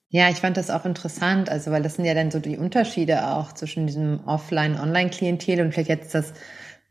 Ja, ich fand das auch interessant, also weil das sind ja dann so die Unterschiede auch zwischen diesem Offline-Online-Klientel und vielleicht jetzt das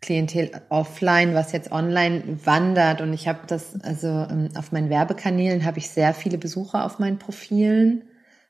Klientel offline, was jetzt online wandert. Und ich habe das, also ähm, auf meinen Werbekanälen habe ich sehr viele Besucher auf meinen Profilen,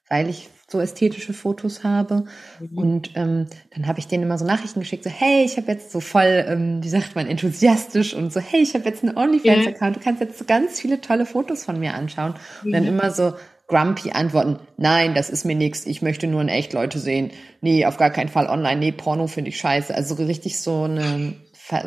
weil ich so ästhetische Fotos habe. Mhm. Und ähm, dann habe ich denen immer so Nachrichten geschickt, so hey, ich habe jetzt so voll, ähm, wie sagt man, enthusiastisch und so, hey, ich habe jetzt einen OnlyFans-Account, du kannst jetzt so ganz viele tolle Fotos von mir anschauen. Und dann immer so grumpy antworten, nein, das ist mir nix, ich möchte nur in echt Leute sehen. Nee, auf gar keinen Fall online, nee, Porno finde ich scheiße. Also so richtig so eine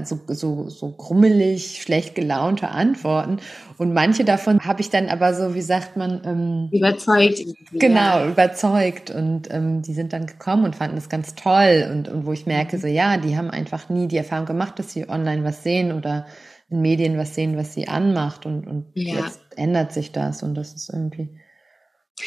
so, so, so grummelig, schlecht gelaunte Antworten. Und manche davon habe ich dann aber so, wie sagt man, ähm, Überzeugt. Genau, ja. überzeugt. Und ähm, die sind dann gekommen und fanden das ganz toll. Und, und wo ich merke, Mhm. so ja, die haben einfach nie die Erfahrung gemacht, dass sie online was sehen oder in Medien was sehen, was sie anmacht. Und, und Ja. jetzt ändert sich das. Und das ist irgendwie.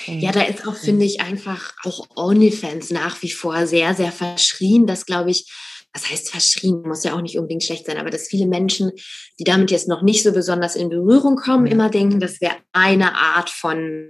Ja, da ist auch, finde ich, einfach auch OnlyFans nach wie vor sehr, sehr verschrien. Das glaube ich, was heißt verschrien, muss ja auch nicht unbedingt schlecht sein, aber dass viele Menschen, die damit jetzt noch nicht so besonders in Berührung kommen, Ja. immer denken, das wäre eine Art von,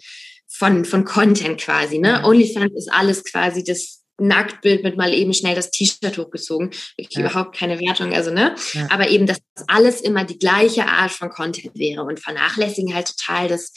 von, von Content quasi. Ne? OnlyFans ist alles quasi das Nacktbild mit mal eben schnell das T-Shirt hochgezogen. Wirklich Ja. überhaupt keine Wertung, also ne? Ja. Aber eben, dass das alles immer die gleiche Art von Content wäre und vernachlässigen halt total das,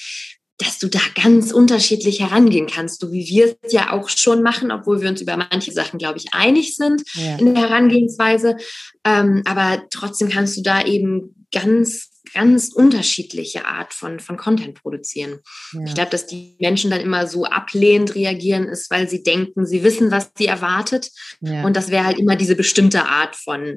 dass du da ganz unterschiedlich herangehen kannst, so wie wir es ja auch schon machen, obwohl wir uns über manche Sachen, glaube ich, einig sind Ja. in der Herangehensweise. Ähm, aber trotzdem kannst du da eben ganz, ganz unterschiedliche Art von, von Content produzieren. Ja. Ich glaube, dass die Menschen dann immer so ablehnend reagieren, ist, weil sie denken, sie wissen, was sie erwartet. ja. Und das wäre halt immer diese bestimmte Art von,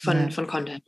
von, von Content.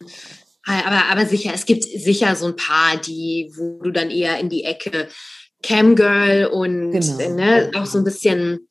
Aber, aber sicher, es gibt sicher so ein paar, die, wo du dann eher in die Ecke Camgirl und Genau. ne, auch so ein bisschen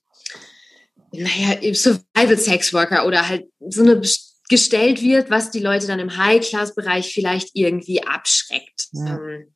naja, Survival Sex Worker oder halt so eine gestellt wird, was die Leute dann im High-Class-Bereich vielleicht irgendwie abschreckt. Ja. Ähm,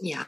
ja.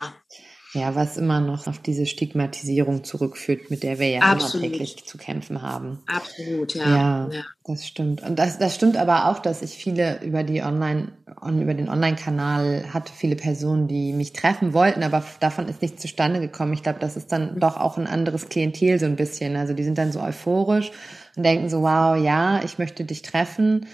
Ja, was immer noch auf diese Stigmatisierung zurückführt, mit der wir ja Absolut. immer täglich zu kämpfen haben. Absolut, ja. Ja, ja. das stimmt. Und das, das stimmt aber auch, dass ich viele über die Online, über den Online-Kanal hatte, viele Personen, die mich treffen wollten, aber davon ist nichts zustande gekommen. Ich glaube, das ist dann doch auch ein anderes Klientel so ein bisschen. Also die sind dann so euphorisch und denken so, wow, ja, ich möchte dich treffen.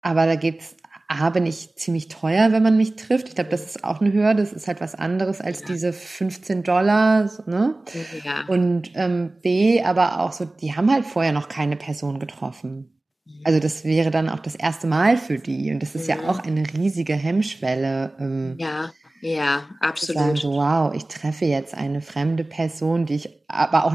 Aber da geht's A, bin ich ziemlich teuer, wenn man mich trifft. Ich glaube, das ist auch eine Hürde. Das ist halt was anderes als ja. diese 15 Dollar. Ne? Ja. Und ähm, B, aber auch so, die haben halt vorher noch keine Person getroffen. Mhm. Also das wäre dann auch das erste Mal für die. Und das ist ja, auch eine riesige Hemmschwelle. Ähm, ja, ja, absolut. Sagen so, wow, ich treffe jetzt eine fremde Person, die ich aber auch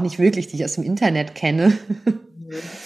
nicht wirklich, die ich aus dem Internet kenne.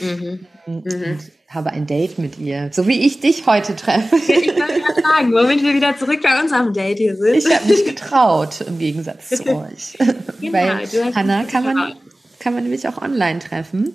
Mhm. Und, mhm. Habe ein Date mit ihr, so wie ich dich heute treffe. Ich wollte gerade sagen, womit wir wieder zurück bei unserem Date hier sind. Ich habe mich getraut, im Gegensatz zu euch. Genau, Weil Hannah kann man, kann man nämlich auch online treffen.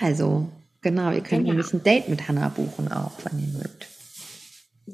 Also, genau, ihr könnt genau. nämlich ein Date mit Hannah buchen auch, wenn ihr mögt.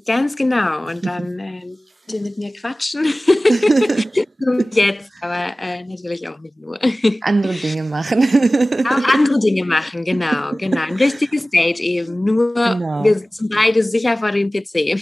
Ganz genau. Und dann äh, bitte mit mir quatschen. Jetzt, aber äh, natürlich auch nicht nur. Andere Dinge machen. auch andere Dinge machen, genau, genau. Ein richtiges Date eben. Nur genau. wir sind beide sicher vor dem PC.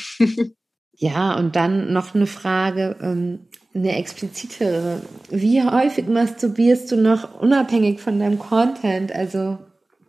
ja, und dann noch eine Frage, ähm, eine explizitere. Wie häufig masturbierst du noch unabhängig von deinem Content? Also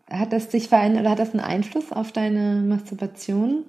hat das sich verändert oder hat das einen Einfluss auf deine Masturbation?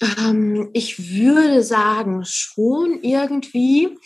Ähm, ich würde sagen, schon irgendwie.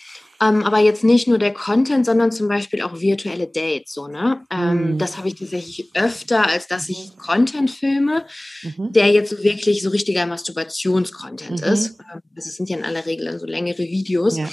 Ähm, aber jetzt nicht nur der Content, sondern zum Beispiel auch virtuelle Dates. So, ne? Ähm, mhm. Das habe ich tatsächlich öfter, als dass ich Content filme, mhm. der jetzt so wirklich so richtiger Masturbationscontent mhm. ist. Ähm, also es sind ja in aller Regel dann so längere Videos. Ja.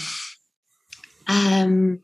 Ähm,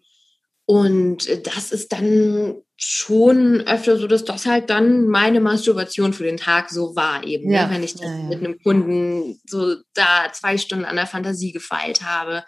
und das ist dann schon öfter so, dass das halt dann meine Masturbation für den Tag so war eben. Ne? Ja. Ne? Wenn ich dann ja, ja. mit einem Kunden so da zwei Stunden an der Fantasie gefeilt habe,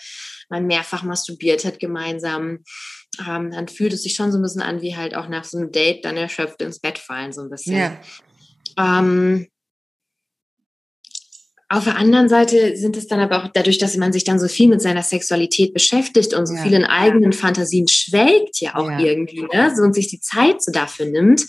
man mehrfach masturbiert hat gemeinsam, ähm, dann fühlt es sich schon so ein bisschen an wie halt auch nach so einem Date dann erschöpft ins Bett fallen so ein bisschen. Ja. Ähm, auf der anderen Seite sind es dann aber auch dadurch, dass man sich dann so viel mit seiner Sexualität beschäftigt und so ja. vielen eigenen Fantasien schwelgt ja auch ja. irgendwie, ne? So, und sich die Zeit so dafür nimmt,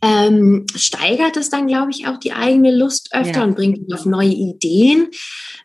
ähm, steigert es dann, glaube ich, auch die eigene Lust öfter ja. und bringt ihn auf neue Ideen.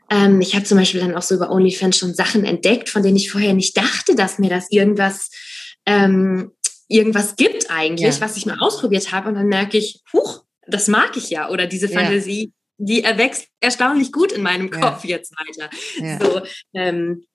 Ähm, ich habe zum Beispiel dann auch so über OnlyFans schon Sachen entdeckt, von denen ich vorher nicht dachte, dass mir das irgendwas ähm, irgendwas gibt eigentlich, was ich mal ausprobiert habe und dann merke ich, huch, das mag ich ja oder diese Fantasie die erwächst erstaunlich gut in meinem Kopf ja. jetzt weiter. Ja. So, ähm,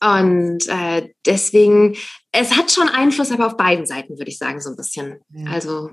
und äh, deswegen, es hat schon Einfluss, aber auf beiden Seiten, würde ich sagen, so ein bisschen. Ja. Also,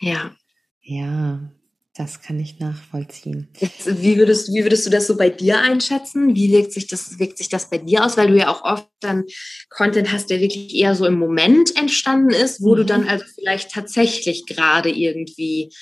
ja. Ja, das kann ich nachvollziehen. Jetzt, wie, würdest, wie würdest du das so bei dir einschätzen? Wie wirkt sich, das, wirkt sich das bei dir aus? Weil du ja auch oft dann Content hast, der wirklich eher so im Moment entstanden ist, wo mhm. du dann also vielleicht tatsächlich gerade irgendwie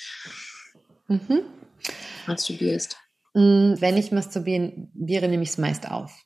mhm masturbierst? Mm, wenn ich masturbiere, nehme ich es meist auf.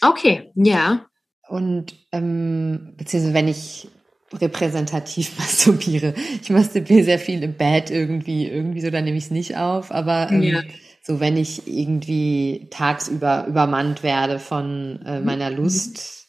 Okay, ja. Und ähm, beziehungsweise wenn ich repräsentativ masturbiere. Ich masturbiere sehr viel im Bett irgendwie, irgendwie so, dann nehme ich es nicht auf. Aber ähm, ja. so, wenn ich irgendwie tagsüber übermannt werde von äh, meiner Lust,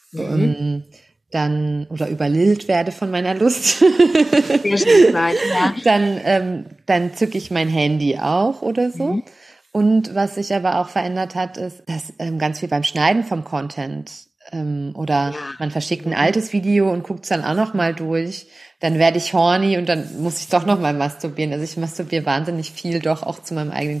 mhm. ähm, dann oder überlillt werde von meiner Lust, dann, ähm, dann zücke ich mein Handy auch oder so. Mhm. Und was sich aber auch verändert hat, ist, dass ähm, ganz viel beim Schneiden vom Content ähm, oder ja. man verschickt ein altes Video und guckt es dann auch noch mal durch, dann werde ich horny und dann muss ich doch noch mal masturbieren. Also ich masturbiere wahnsinnig viel doch auch zu meinem eigenen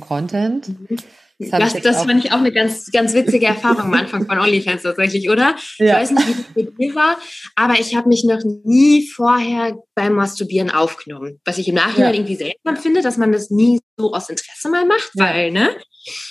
Content. Mhm. Das, das, das fand ich auch eine ganz, ganz witzige Erfahrung am Anfang von OnlyFans tatsächlich, oder? Ja. Ich weiß nicht, wie das mit dir war, aber ich habe mich noch nie vorher beim Masturbieren aufgenommen. Was ich im Nachhinein ja. irgendwie seltsam finde, dass man das nie so aus Interesse mal macht, weil, ne?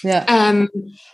Ja. Ähm,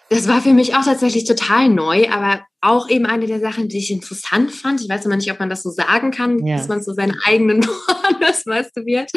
das war für mich auch tatsächlich total neu, aber auch eben eine der Sachen, die ich interessant fand. Ich weiß immer nicht, ob man das so sagen kann, ja. dass man so seine eigenen Pornos masturbiert.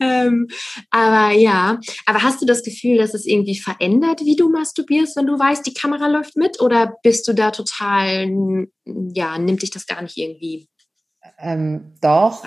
Ähm, aber ja, aber hast du das Gefühl, dass es irgendwie verändert, wie du masturbierst, wenn du weißt, die Kamera läuft mit? Oder bist du da total, ja, nimmt dich das gar nicht irgendwie Ähm, doch.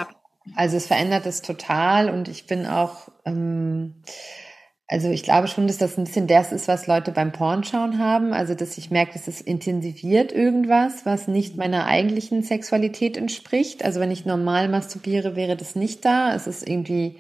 Also es verändert es total und ich bin auch, ähm, also ich glaube schon, dass das ein bisschen das ist, was Leute beim Pornschauen haben. Also dass ich merke, dass es intensiviert irgendwas, was nicht meiner eigentlichen Sexualität entspricht. Also wenn ich normal masturbiere, wäre das nicht da. Es ist irgendwie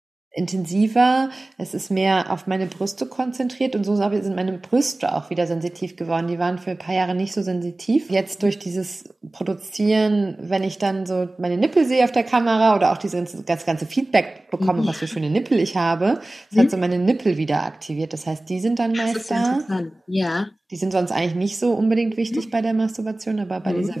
intensiver, es ist mehr auf meine Brüste konzentriert und so sind meine Brüste auch wieder sensitiv geworden. Die waren für ein paar Jahre nicht so sensitiv. Jetzt durch dieses Produzieren, wenn ich dann so meine Nippel sehe auf der Kamera oder auch dieses ganze, ganze Feedback bekomme, mhm. was für schöne Nippel ich habe, das mhm. hat so meine Nippel wieder aktiviert. Das heißt, die sind dann meist da. Ja. Die sind sonst eigentlich nicht so unbedingt wichtig mhm. bei der Masturbation, aber bei mhm. dieser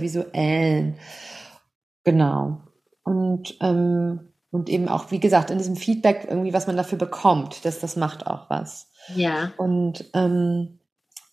visuellen. Genau. Und ähm, und eben auch, wie gesagt, in diesem Feedback irgendwie, was man dafür bekommt, dass das macht auch was. Ja. Und ähm,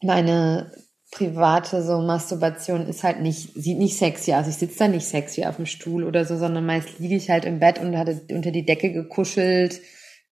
meine private so Masturbation ist halt nicht, sieht nicht sexy aus. Ich sitze da nicht sexy auf dem Stuhl oder so, sondern meist liege ich halt im Bett und hatte unter die Decke gekuschelt.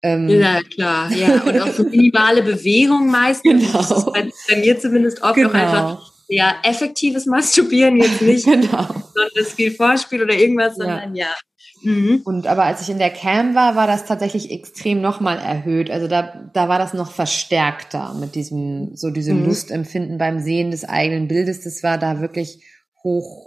Ähm, ja, klar, ja. Und auch so minimale Bewegung meistens. Genau. Das ist bei, bei mir zumindest oft genau. auch einfach ja, effektives Masturbieren jetzt nicht, genau. sondern das viel Vorspiel oder irgendwas, sondern ja, Mhm. Und aber als ich in der Cam war, war das tatsächlich extrem nochmal erhöht. Also da, da war das noch verstärkter mit diesem, so diesem mhm. Lustempfinden beim Sehen des eigenen Bildes. Das war da wirklich hoch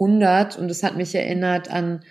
100 und es hat mich erinnert an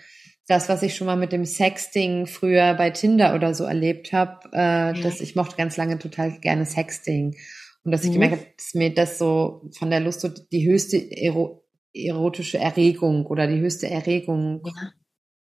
das, was ich schon mal mit dem Sexting früher bei Tinder oder so erlebt habe, äh, mhm. dass ich mochte ganz lange total gerne Sexting und dass ich mhm. gemerkt habe, dass mir das so von der Lust so die höchste Ero erotische Erregung oder die höchste Erregung ja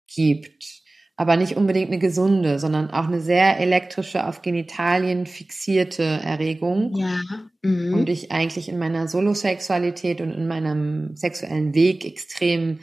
gibt. Aber nicht unbedingt eine gesunde, sondern auch eine sehr elektrische, auf Genitalien fixierte Erregung. Ja. Mhm. Und ich eigentlich in meiner Solosexualität und in meinem sexuellen Weg extrem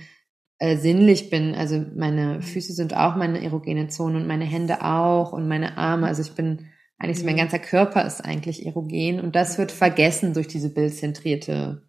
äh, sinnlich bin. Also meine mhm. Füße sind auch meine erogene Zone und meine Hände auch und meine Arme. Also ich bin eigentlich so mein mhm. ganzer Körper ist eigentlich erogen und das wird vergessen durch diese bildzentrierte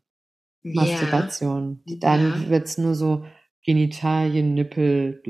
Masturbation. Ja. Dann wird's nur so Genitalien, Nippel.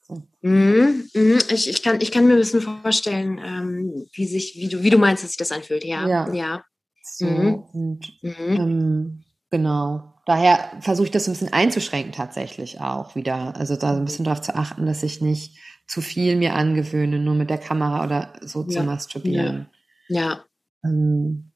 So. Mhm, mhm. Ich, ich, kann, ich kann mir ein bisschen vorstellen, ähm, wie, sich, wie, du, wie du meinst, dass sich das anfühlt. Ja. Ja. ja. So, mhm. und, mhm. ähm, genau. Daher versuche ich das so ein bisschen einzuschränken tatsächlich auch wieder. Also da so ein bisschen darauf zu achten, dass ich nicht zu viel mir angewöhne, nur mit der Kamera oder so ja. zu masturbieren. Ja. ja. Ähm,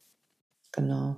genau.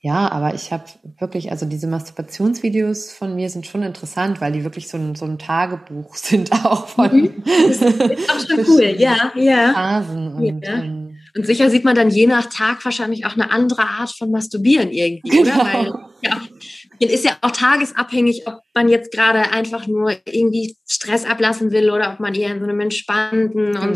Ja, aber ich habe wirklich, also diese Masturbationsvideos von mir sind schon interessant, weil die wirklich so ein, so ein Tagebuch sind auch von. Mhm. Das ist auch schon cool, ja, ja. Phasen und, ja. Ähm, und sicher sieht man dann je nach Tag wahrscheinlich auch eine andere Art von Masturbieren irgendwie, genau. oder? Weil ja, ist ja auch tagesabhängig, ob man jetzt gerade einfach nur irgendwie Stress ablassen will oder ob man eher in so einem entspannten und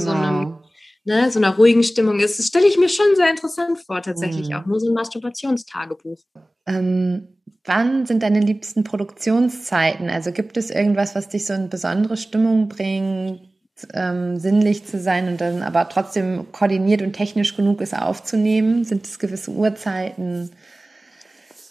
so einem genau ne, so einer ruhigen Stimmung ist. Das stelle ich mir schon sehr interessant vor, tatsächlich mhm. auch. Nur so ein Masturbationstagebuch. Ähm, wann sind deine liebsten Produktionszeiten? Also gibt es irgendwas, was dich so in besondere Stimmung bringt, ähm, sinnlich zu sein und dann aber trotzdem koordiniert und technisch genug ist aufzunehmen? Sind es gewisse Uhrzeiten?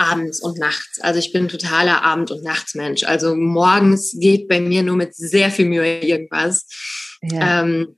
abends und nachts. Also ich bin totaler Abend- und Nachtsmensch. Also morgens geht bei mir nur mit sehr viel Mühe irgendwas. Ja. Ähm,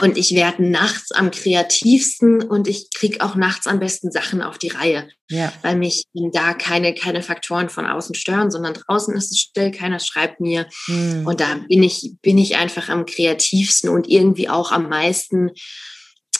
und ich werde nachts am kreativsten und ich kriege auch nachts am besten Sachen auf die Reihe, ja. weil mich da keine, keine Faktoren von außen stören, sondern draußen ist es still, keiner schreibt mir. Hm. Und da bin ich, bin ich einfach am kreativsten und irgendwie auch am meisten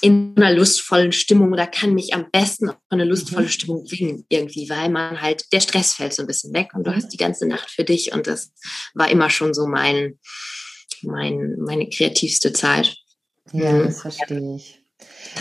in einer lustvollen Stimmung oder kann mich am besten auf eine lustvolle mhm. Stimmung bringen irgendwie, weil man halt, der Stress fällt so ein bisschen weg und du mhm. hast die ganze Nacht für dich und das war immer schon so mein, mein, meine kreativste Zeit. Ja, das verstehe ich.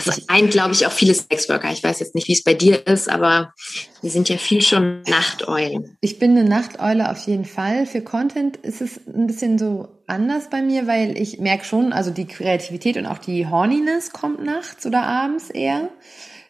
Das ein, glaube ich, auch viele Sexworker. Ich weiß jetzt nicht, wie es bei dir ist, aber wir sind ja viel schon Nachteulen. Ich bin eine Nachteule auf jeden Fall. Für Content ist es ein bisschen so anders bei mir, weil ich merke schon, also die Kreativität und auch die Horniness kommt nachts oder abends eher.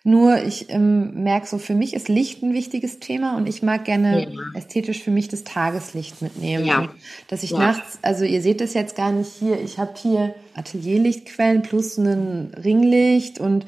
Nur ich ähm, merke so, für mich ist Licht ein wichtiges Thema und ich mag gerne ja. ästhetisch für mich das Tageslicht mitnehmen. Ja. dass ich ja. nachts, also ihr seht das jetzt gar nicht hier, ich habe hier Atelierlichtquellen plus ein Ringlicht und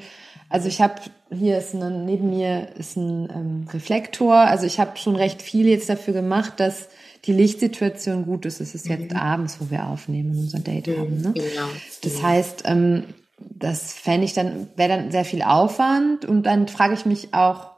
also ich habe hier ist ein, neben mir ist ein ähm, Reflektor. Also ich habe schon recht viel jetzt dafür gemacht, dass die Lichtsituation gut ist. Es ist jetzt mhm. abends, wo wir aufnehmen und unser Date mhm, haben. Ne? Genau. Das heißt, ähm, das fände ich dann, wäre dann sehr viel Aufwand und dann frage ich mich auch,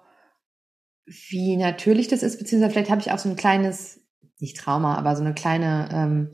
wie natürlich das ist, beziehungsweise vielleicht habe ich auch so ein kleines nicht Trauma, aber so eine kleine ähm,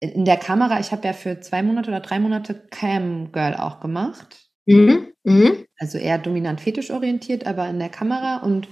in der Kamera, ich habe ja für zwei Monate oder drei Monate Cam Girl auch gemacht. Mhm. Mhm. Also eher dominant fetisch orientiert, aber in der Kamera und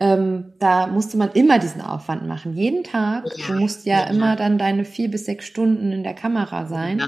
ähm, da musste man immer diesen Aufwand machen. Jeden Tag. Ja, du musst ja, ja, immer dann deine vier bis sechs Stunden in der Kamera sein. Ja.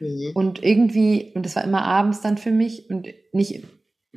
Mhm. Und irgendwie, und das war immer abends dann für mich und nicht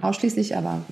ausschließlich, aber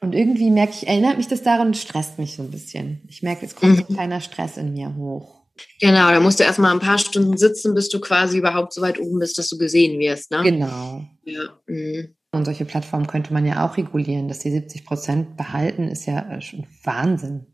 und irgendwie merke ich, erinnert mich das daran und stresst mich so ein bisschen. Ich merke, es kommt mhm. ein kleiner Stress in mir hoch. Genau, da musst du erstmal ein paar Stunden sitzen, bis du quasi überhaupt so weit oben bist, dass du gesehen wirst. Ne? Genau. Ja. Mhm. Und solche Plattformen könnte man ja auch regulieren, dass die 70 Prozent behalten, ist ja äh, schon Wahnsinn.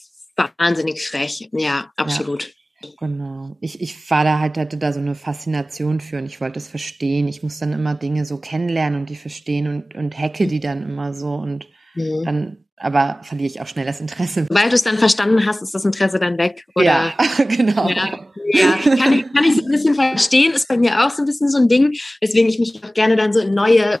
Wahnsinnig frech, ja, absolut. Ja, genau. Ich, ich war da halt, hatte da so eine Faszination für und ich wollte es verstehen. Ich muss dann immer Dinge so kennenlernen und die verstehen und, und hacke die dann immer so und mhm. dann aber verliere ich auch schnell das Interesse. Weil du es dann verstanden hast, ist das Interesse dann weg, oder? Ja, genau. Ja, ja. Kann, ich, kann ich so ein bisschen verstehen, ist bei mir auch so ein bisschen so ein Ding, weswegen ich mich auch gerne dann so in neue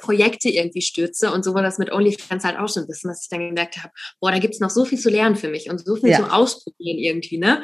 Projekte irgendwie stürze und so war das mit OnlyFans halt auch so ein bisschen, dass ich dann gemerkt habe, boah, da gibt's noch so viel zu lernen für mich und so viel ja. zum Ausprobieren irgendwie, ne?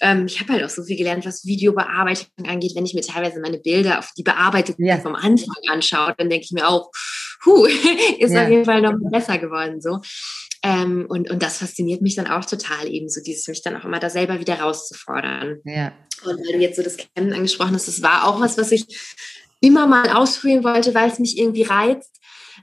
Ähm, ich habe halt auch so viel gelernt, was Videobearbeitung angeht, wenn ich mir teilweise meine Bilder auf die bearbeiteten ja. vom Anfang anschaue, dann denke ich mir auch, puh, ist auf jeden Fall noch besser geworden, so. Ähm, und, und das fasziniert mich dann auch total eben, so dieses mich dann auch immer da selber wieder rauszufordern. Ja. Und weil du jetzt so das Kennen angesprochen hast, das war auch was, was ich immer mal ausprobieren wollte, weil es mich irgendwie reizt.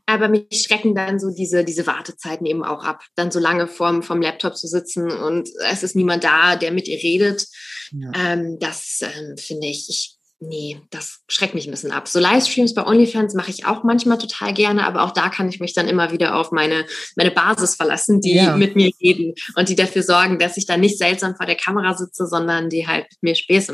Aber mich schrecken dann so diese, diese Wartezeiten eben auch ab. Dann so lange vorm, vom Laptop zu sitzen und es ist niemand da, der mit ihr redet. Ja. Ähm, das ähm, finde ich, ich nee, das schreckt mich ein bisschen ab. So Livestreams bei OnlyFans mache ich auch manchmal total gerne, aber auch da kann ich mich dann immer wieder auf meine, meine Basis verlassen, die ja. mit mir reden und die dafür sorgen, dass ich dann nicht seltsam vor der Kamera sitze, sondern die halt mit mir Späße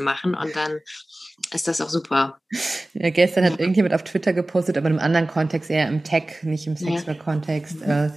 machen und dann ist das auch super. Ja, gestern hat irgendjemand auf Twitter gepostet, aber in einem anderen Kontext, eher im Tech, nicht im Sexual-Kontext. Ja. Uh,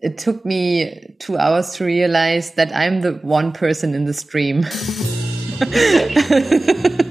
it took me two hours to realize that I'm the one person in the stream.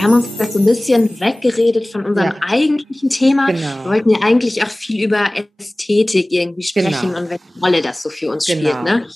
wir haben uns das so ein bisschen weggeredet von unserem ja. eigentlichen Thema. Genau. Wir wollten ja eigentlich auch viel über Ästhetik irgendwie sprechen genau. und welche Rolle das so für uns genau. spielt. Ne?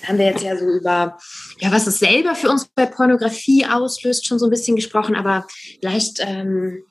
Da haben wir jetzt ja so über, ja, was es selber für uns bei Pornografie auslöst, schon so ein bisschen gesprochen, aber vielleicht, ähm,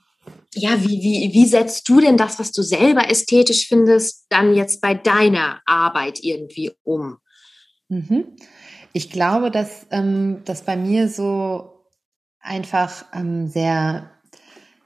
ja, wie, wie, wie setzt du denn das, was du selber ästhetisch findest, dann jetzt bei deiner Arbeit irgendwie um? Mhm. Ich glaube, dass ähm, das bei mir so einfach ähm, sehr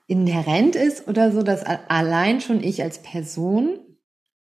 inhärent ist oder so, dass allein schon ich als Person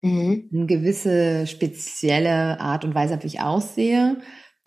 mhm. eine gewisse spezielle Art und Weise, wie ich aussehe,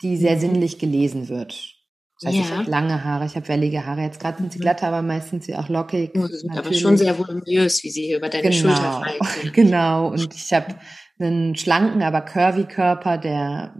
die sehr mhm. sinnlich gelesen wird. Das heißt, ja. ich habe lange Haare, ich habe wellige Haare. Jetzt gerade sind sie mhm. glatt, aber meistens sind sie auch lockig. Sind aber schon sehr voluminös, wie sie hier über deine genau. Schulter fallen. Genau, und ich habe einen schlanken, aber curvy Körper, der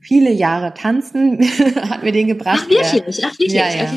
viele Jahre tanzen hat mir den gebracht. Ach wirklich? Ach wirklich? Ja, ja.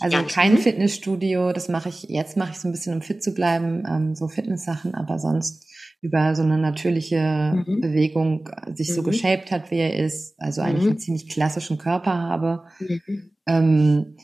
Also kein mhm. Fitnessstudio, das mache ich, jetzt mache ich so ein bisschen, um fit zu bleiben, ähm, so Fitnesssachen, aber sonst über so eine natürliche mhm. Bewegung sich mhm. so geshaped hat, wie er ist, also eigentlich mhm. einen ziemlich klassischen Körper habe. Mhm. Ähm,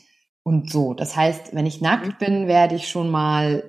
und so. Das heißt, wenn ich nackt mhm. bin, werde ich schon mal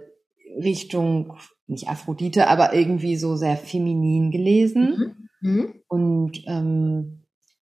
Richtung nicht Aphrodite, aber irgendwie so sehr feminin gelesen. Mhm. Mhm. Und ähm,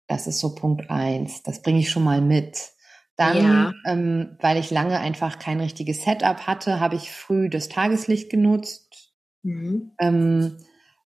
das ist so Punkt eins. Das bringe ich schon mal mit. Dann, ja. ähm, weil ich lange einfach kein richtiges Setup hatte, habe ich früh das Tageslicht genutzt. Mhm. Ähm,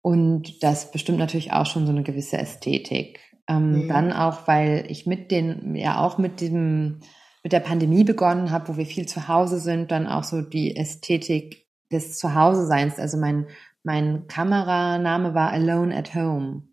und das bestimmt natürlich auch schon so eine gewisse Ästhetik. Ähm, mhm. Dann auch, weil ich mit den, ja auch mit dem, mit der Pandemie begonnen habe, wo wir viel zu Hause sind, dann auch so die Ästhetik des Zuhause-Seins. Also mein, mein Kameraname war Alone at Home.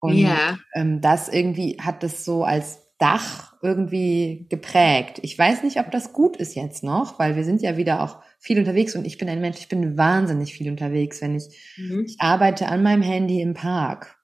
Und ja. ähm, das irgendwie hat das so als Dach irgendwie geprägt. Ich weiß nicht, ob das gut ist jetzt noch, weil wir sind ja wieder auch viel unterwegs und ich bin ein Mensch, ich bin wahnsinnig viel unterwegs, wenn ich, mhm. ich arbeite an meinem Handy im Park.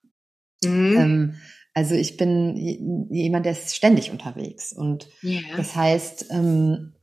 Mhm. Ähm, also ich bin jemand, der ist ständig unterwegs und ja. das heißt, ähm,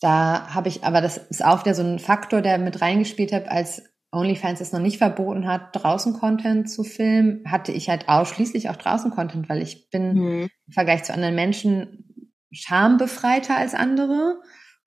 da habe ich, aber das ist auch wieder so ein Faktor, der mit reingespielt hat, als OnlyFans es noch nicht verboten hat, draußen Content zu filmen, hatte ich halt ausschließlich auch draußen Content, weil ich bin mhm. im Vergleich zu anderen Menschen schambefreiter als andere.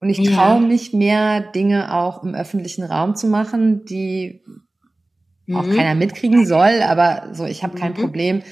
Und ich traue ja. mich mehr, Dinge auch im öffentlichen Raum zu machen, die mhm. auch keiner mitkriegen soll, aber so, ich habe kein mhm. Problem,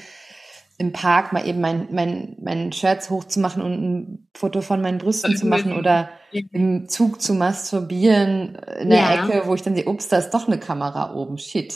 im Park mal eben mein, mein, mein Shirts hochzumachen und ein Foto von meinen Brüsten zu machen oder im Zug zu masturbieren in der ja. Ecke, wo ich dann sehe, ups, da ist doch eine Kamera oben, shit.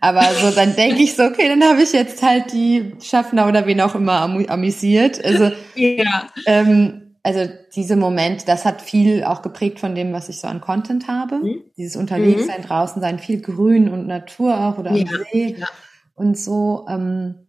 Aber so, dann denke ich so, okay, dann habe ich jetzt halt die Schaffner oder wen auch immer amüsiert. Also, ja. ähm, also diese Moment, das hat viel auch geprägt von dem, was ich so an Content habe. Mhm. Dieses Unterwegssein, mhm. draußen sein, viel Grün und Natur auch oder ja. am See ja. und so. Ähm,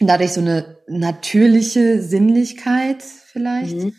dadurch so eine natürliche Sinnlichkeit vielleicht. Mhm.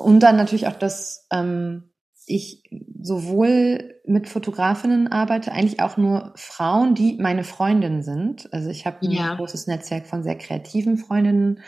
Und dann natürlich auch, dass ähm, ich sowohl mit Fotografinnen arbeite, eigentlich auch nur Frauen, die meine Freundinnen sind. Also ich habe ein ja. großes Netzwerk von sehr kreativen Freundinnen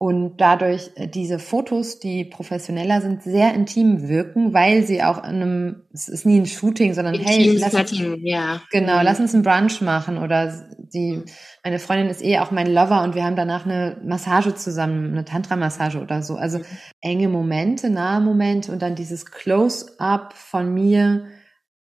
und dadurch äh, diese Fotos, die professioneller sind, sehr intim wirken, weil sie auch in einem, es ist nie ein Shooting, sondern Intim hey, lass uns, ja. genau, mhm. lass uns einen Brunch machen oder die, meine Freundin ist eh auch mein Lover und wir haben danach eine Massage zusammen, eine Tantra-Massage oder so. Also enge Momente, nahe Momente und dann dieses Close-up von mir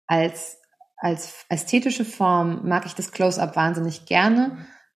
als, als ästhetische Form mag ich das Close-up wahnsinnig gerne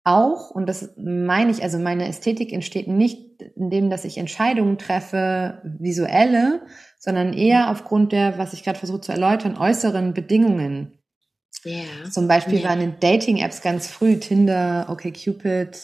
auch, und das meine ich, also meine Ästhetik entsteht nicht in dem, dass ich Entscheidungen treffe, visuelle, sondern eher aufgrund der, was ich gerade versuche zu erläutern, äußeren Bedingungen. Yeah. Zum Beispiel yeah. waren in Dating-Apps ganz früh Tinder, OkCupid,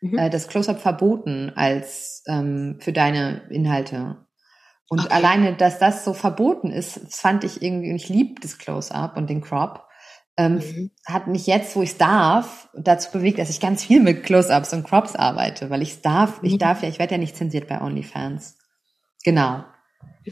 mhm. äh, das Close-Up verboten als ähm, für deine Inhalte. Und okay. alleine, dass das so verboten ist, fand ich irgendwie, und ich liebe das Close-Up und den Crop, ähm, mhm. hat mich jetzt, wo ich es darf, dazu bewegt, dass ich ganz viel mit Close-Ups und Crops arbeite, weil ich es darf, mhm. ich darf ja, ich werde ja nicht zensiert bei OnlyFans. Genau.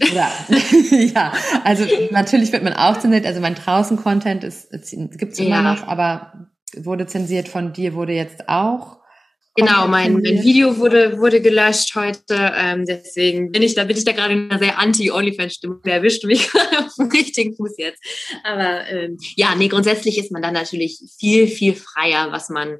Oder, ja, also natürlich wird man auch zensiert, also mein Draußen-Content ist, gibt es immer ja. noch, aber wurde zensiert von dir, wurde jetzt auch. Genau, mein, mein Video wurde, wurde gelöscht heute. Ähm, deswegen bin ich da, bin ich da gerade in einer sehr anti-OnlyFans-Stimmung. Der erwischt mich auf dem richtigen Fuß jetzt. Aber ähm, ja, nee, grundsätzlich ist man dann natürlich viel, viel freier, was man,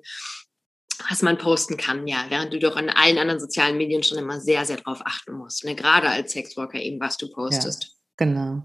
was man posten kann, ja, während du doch an allen anderen sozialen Medien schon immer sehr, sehr drauf achten musst. Ne? Gerade als Sexworker eben, was du postest. Ja, genau.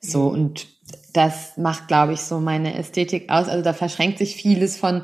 So, und das macht, glaube ich, so meine Ästhetik aus. Also da verschränkt sich vieles von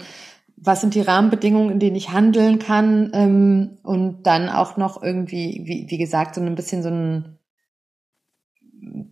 was sind die Rahmenbedingungen, in denen ich handeln kann ähm, und dann auch noch irgendwie, wie, wie gesagt, so ein bisschen so ein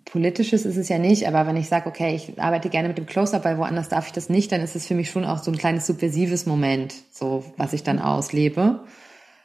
politisches ist es ja nicht, aber wenn ich sage, okay, ich arbeite gerne mit dem Close-Up, weil woanders darf ich das nicht, dann ist es für mich schon auch so ein kleines subversives Moment, so was ich dann auslebe.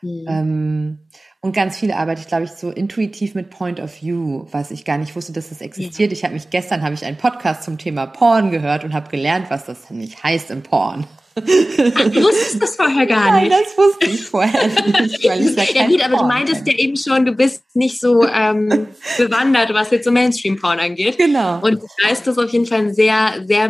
Mhm. Ähm, und ganz viel arbeite ich, glaube ich, so intuitiv mit Point of View, was ich gar nicht wusste, dass das existiert. Ich habe mich gestern habe ich einen Podcast zum Thema Porn gehört und habe gelernt, was das nicht heißt im Porn. Du wusstest das vorher gar nicht. Nein, das wusste ich vorher nicht. Weil ich ja, gut, aber du meintest ja eben schon, du bist nicht so ähm, bewandert, was jetzt so Mainstream-Porn angeht. Genau. Und da ist das auf jeden Fall ein sehr, sehr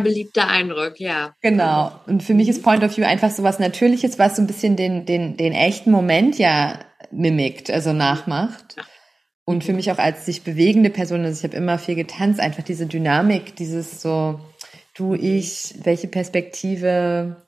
beliebter Eindruck, ja. Genau. Und für mich ist Point of View einfach so was Natürliches, was so ein bisschen den, den, den echten Moment ja mimikt, also nachmacht. Ja. Und für mich auch als sich bewegende Person, also ich habe immer viel getanzt, einfach diese Dynamik, dieses so, du, ich, welche Perspektive,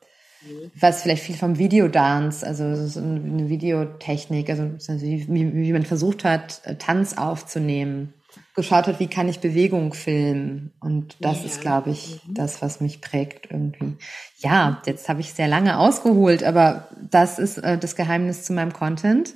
was vielleicht viel vom Videodance, also so eine Videotechnik, also wie, wie man versucht hat, äh, Tanz aufzunehmen, geschaut hat, wie kann ich Bewegung filmen. Und das ja. ist, glaube ich, mhm. das, was mich prägt irgendwie. Ja, jetzt habe ich sehr lange ausgeholt, aber das ist äh, das Geheimnis zu meinem Content.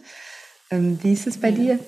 Ähm, wie ist es bei ja. dir?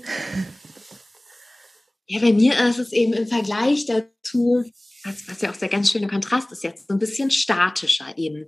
Ja, bei mir ist es eben im Vergleich dazu, was, was ja auch der ganz schöne Kontrast ist jetzt, so ein bisschen statischer eben.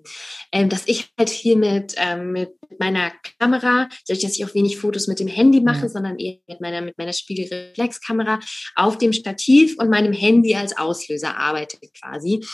Ähm, dass ich halt hier mit, ähm, mit meiner Kamera, dadurch, dass ich auch wenig Fotos mit dem Handy mache, mhm. sondern eher mit meiner, mit meiner Spiegelreflexkamera auf dem Stativ und meinem Handy als Auslöser arbeite quasi.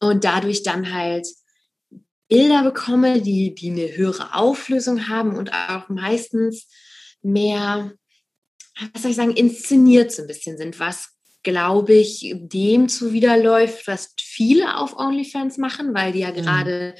Und dadurch dann halt Bilder bekomme, die, die eine höhere Auflösung haben und auch meistens mehr, was soll ich sagen, inszeniert so ein bisschen sind, was glaube ich, dem zuwiderläuft, was viele auf OnlyFans machen, weil die ja mhm. gerade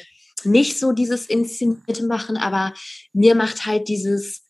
nicht so dieses Inszenierte machen, aber mir macht halt dieses,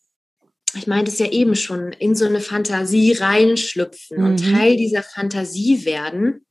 ich meinte es ja eben schon, in so eine Fantasie reinschlüpfen mhm. und Teil dieser Fantasie werden.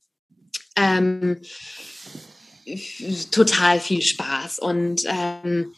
Ähm, total viel Spaß und ähm,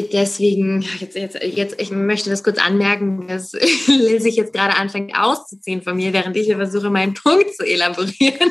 deswegen, jetzt, jetzt, jetzt, ich möchte das kurz anmerken, dass Lil sich jetzt gerade anfängt auszuziehen von mir, während ich hier versuche, meinen Punkt zu elaborieren.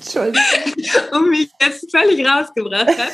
Entschuldigung. Und mich jetzt völlig rausgebracht hat.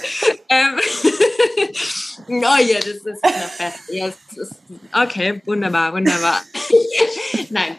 ähm, Oh ja, das ist noch besser. Ja, ist, okay, wunderbar, wunderbar. Nein,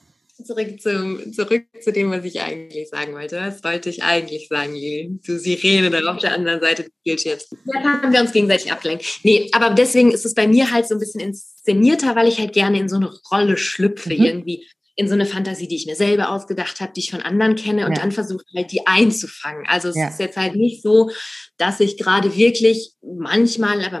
zurück, zum, zurück zu dem, was ich eigentlich sagen wollte. Was wollte ich eigentlich sagen, Lili? Du Sirene da auf der anderen Seite gilt jetzt. Ja, haben wir uns gegenseitig abgelenkt. Nee, aber deswegen ist es bei mir halt so ein bisschen inszenierter, weil ich halt gerne in so eine Rolle schlüpfe mhm. irgendwie in so eine Fantasie, die ich mir selber ausgedacht habe, die ich von anderen kenne und ja. dann versuche halt die einzufangen. Also es ja. ist jetzt halt nicht so, dass ich gerade wirklich manchmal, aber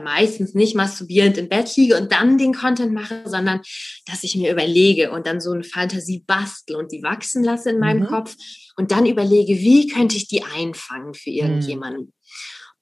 meistens nicht masturbierend im Bett liege und dann den Content mache, sondern dass ich mir überlege und dann so eine Fantasie bastel und die wachsen lasse in meinem mhm. Kopf und dann überlege, wie könnte ich die einfangen für mhm. irgendjemanden. Mhm.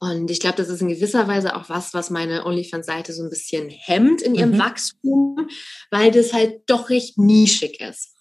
Und ich glaube, das ist in gewisser Weise auch was, was meine OnlyFans-Seite so ein bisschen hemmt in ihrem mhm. Wachstum, weil das halt doch recht nischig ist.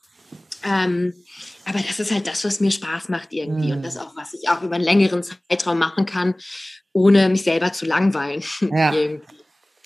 Ähm, aber das ist halt das, was mir Spaß macht irgendwie mhm. und das auch, was ich auch über einen längeren Zeitraum machen kann, ohne mich selber zu langweilen. Ja.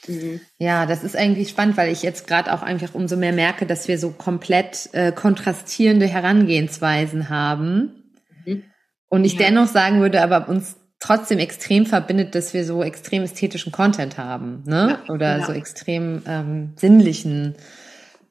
Mhm. Ja, das ist eigentlich spannend, weil ich jetzt gerade auch einfach umso mehr merke, dass wir so komplett äh, kontrastierende Herangehensweisen haben. Mhm. Und ich ja. dennoch sagen würde, aber uns trotzdem extrem verbindet, dass wir so extrem ästhetischen Content haben, ne? Ja, Oder ja. so extrem ähm, sinnlichen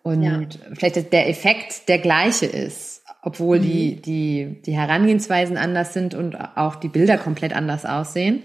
und ja. vielleicht der Effekt der gleiche ist, obwohl mhm. die, die, die Herangehensweisen anders sind und auch die Bilder komplett anders aussehen.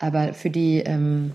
Aber für die ähm,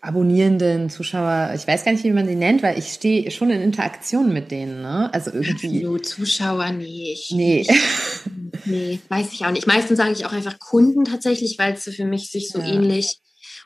abonnierenden Zuschauer, ich weiß gar nicht, wie man sie nennt, weil ich stehe schon in Interaktion mit denen, ne? Also irgendwie. Absolut, Zuschauer, nee. Ich, nee. Ich, nee, weiß ich auch nicht. Meistens sage ich auch einfach Kunden tatsächlich, weil es für mich sich so ja. ähnlich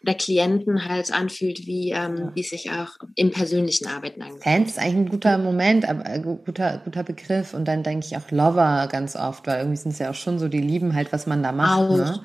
oder Klienten halt anfühlt, wie, ähm, ja. wie es sich auch im persönlichen Arbeiten angeht. Fans ist eigentlich ein guter Moment, aber äh, guter, guter Begriff. Und dann denke ich auch Lover ganz oft, weil irgendwie sind es ja auch schon so, die lieben halt, was man da macht. Auch. Ne?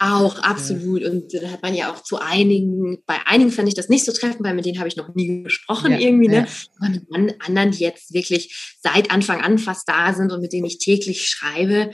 Auch, absolut. Und da hat man ja auch zu einigen, bei einigen fand ich das nicht so treffend, weil mit denen habe ich noch nie gesprochen ja, irgendwie, ne? Ja. Aber mit anderen, die jetzt wirklich seit Anfang an fast da sind und mit denen ich täglich schreibe,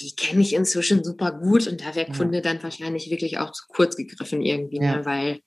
die kenne ich inzwischen super gut und da wäre Kunde dann wahrscheinlich wirklich auch zu kurz gegriffen irgendwie, ne? weil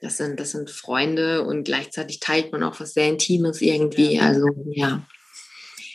das sind, das sind Freunde und gleichzeitig teilt man auch was sehr Intimes irgendwie. Also ja.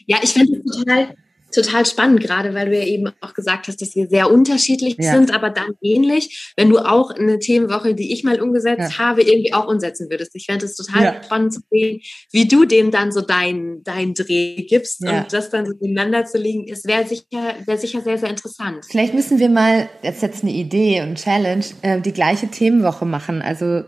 Ja, ich finde es total total spannend, gerade weil du ja eben auch gesagt hast, dass wir sehr unterschiedlich ja. sind, aber dann ähnlich, wenn du auch eine Themenwoche, die ich mal umgesetzt ja. habe, irgendwie auch umsetzen würdest. Ich fände es total ja. spannend zu sehen, wie du dem dann so deinen dein Dreh gibst und das dann so nebeneinander zu legen, ist wäre sicher, wäre sicher sehr, sehr interessant. Vielleicht müssen wir mal, jetzt jetzt eine Idee und Challenge, äh, die gleiche Themenwoche machen, also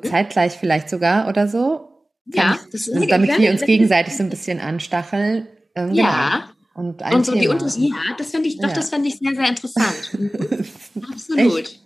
zeitgleich vielleicht sogar oder so. Ja, das ist also damit wir uns gegenseitig so ein bisschen anstacheln. Ähm, ja. Und, ein und so Thema. die Unterschiede. Ja, das fände ich, doch, ja. das fände ich sehr, sehr interessant. Absolut. Echt?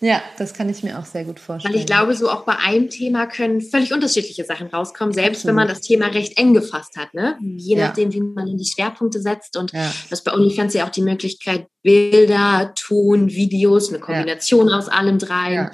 Ja, das kann ich mir auch sehr gut vorstellen. Weil ich glaube, so auch bei einem Thema können völlig unterschiedliche Sachen rauskommen, selbst Absolut. wenn man das Thema recht eng gefasst hat. Ne? Je ja. nachdem, wie man in die Schwerpunkte setzt. Und ja. das bei OnlyFans ja auch die Möglichkeit, Bilder, Ton, Videos, eine Kombination ja. aus allem dreien.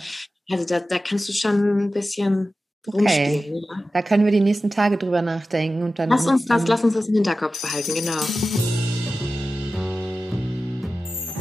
Also da, da kannst du schon ein bisschen Okay. Ja. Da können wir die nächsten Tage drüber nachdenken und dann. Lass uns das, lass uns das im Hinterkopf behalten, genau.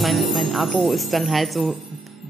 Mein, mein Abo ist dann halt so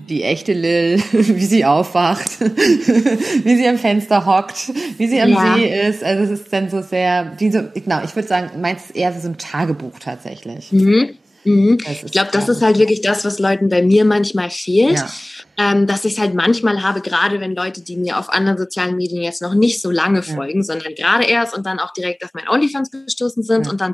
die echte Lil, wie sie aufwacht, wie sie am Fenster hockt, wie sie am ja. See ist. Also es ist dann so sehr, wie so, genau, ich würde sagen, meins ist eher so ein Tagebuch tatsächlich. Mhm. Mhm. Ich glaube, das ist halt wirklich das, was Leuten bei mir manchmal fehlt. Ja. Ähm, dass ich es halt manchmal habe, gerade wenn Leute, die mir auf anderen sozialen Medien jetzt noch nicht so lange ja. folgen, sondern gerade erst und dann auch direkt auf mein OnlyFans gestoßen sind ja. und dann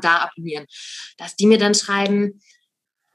da abonnieren, dass die mir dann schreiben,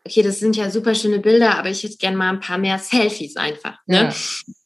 okay, das sind ja super schöne Bilder, aber ich hätte gerne mal ein paar mehr Selfies einfach. Ne?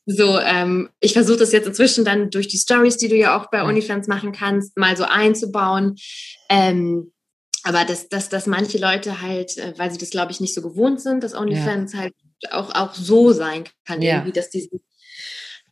So, ähm, ich versuche das jetzt inzwischen dann durch die Stories, die du ja auch bei OnlyFans machen kannst, mal so einzubauen. Ähm, aber dass, dass, dass manche Leute halt, äh, weil sie das, glaube ich, nicht so gewohnt sind, dass OnlyFans ja. halt auch, auch so sein kann, ja. irgendwie, dass die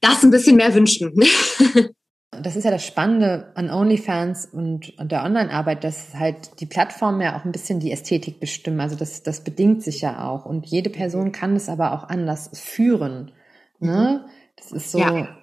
das ein bisschen mehr wünschen. das ist ja das Spannende an OnlyFans und, und der Online-Arbeit, dass halt die Plattformen ja auch ein bisschen die Ästhetik bestimmen. Also das, das bedingt sich ja auch. Und jede Person kann es aber auch anders führen. Ne? Mhm. Das ist so, ja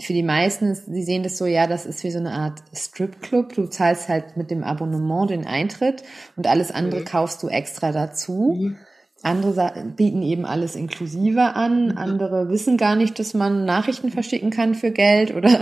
für die meisten, sie sehen das so, ja, das ist wie so eine Art Stripclub. Du zahlst halt mit dem Abonnement den Eintritt und alles andere mhm. kaufst du extra dazu. Mhm. Andere bieten eben alles inklusive an. Mhm. Andere wissen gar nicht, dass man Nachrichten verschicken kann für Geld oder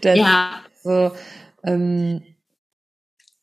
das, ja. so. Ähm,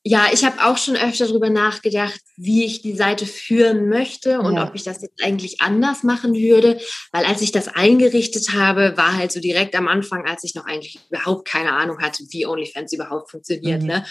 ja, ich habe auch schon öfter darüber nachgedacht, wie ich die Seite führen möchte und ja. ob ich das jetzt eigentlich anders machen würde. Weil als ich das eingerichtet habe, war halt so direkt am Anfang, als ich noch eigentlich überhaupt keine Ahnung hatte, wie OnlyFans überhaupt funktioniert. Mhm. Ne?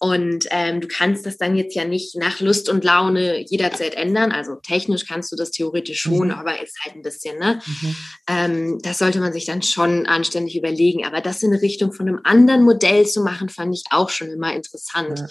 Und ähm, du kannst das dann jetzt ja nicht nach Lust und Laune jederzeit ändern. Also technisch kannst du das theoretisch schon, mhm. aber ist halt ein bisschen, ne? Mhm. Ähm, das sollte man sich dann schon anständig überlegen. Aber das in Richtung von einem anderen Modell zu machen, fand ich auch schon immer interessant. Ja.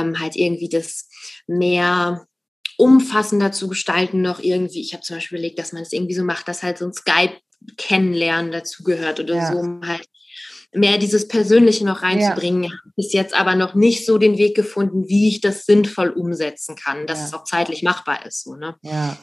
Ähm, halt irgendwie das mehr umfassender zu gestalten, noch irgendwie. Ich habe zum Beispiel überlegt, dass man es das irgendwie so macht, dass halt so ein Skype kennenlernen dazugehört oder ja. so, um halt mehr dieses Persönliche noch reinzubringen. Ja. Bis jetzt aber noch nicht so den Weg gefunden, wie ich das sinnvoll umsetzen kann, dass ja. es auch zeitlich machbar ist. So, ne? Ja.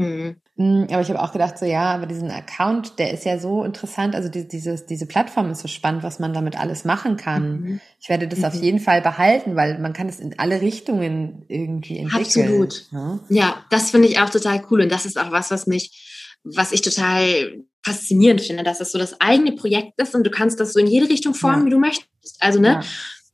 Mhm. Mm, aber ich habe auch gedacht, so ja, aber diesen Account, der ist ja so interessant. Also die, diese, diese Plattform ist so spannend, was man damit alles machen kann. Mhm. Ich werde das mhm. auf jeden Fall behalten, weil man kann es in alle Richtungen irgendwie entwickeln. Absolut. Ja, ne? ja das finde ich auch total cool. Und das ist auch was, was mich, was ich total faszinierend finde, dass es so das eigene Projekt ist und du kannst das so in jede Richtung formen, ja. wie du möchtest. Also, ne? Ja.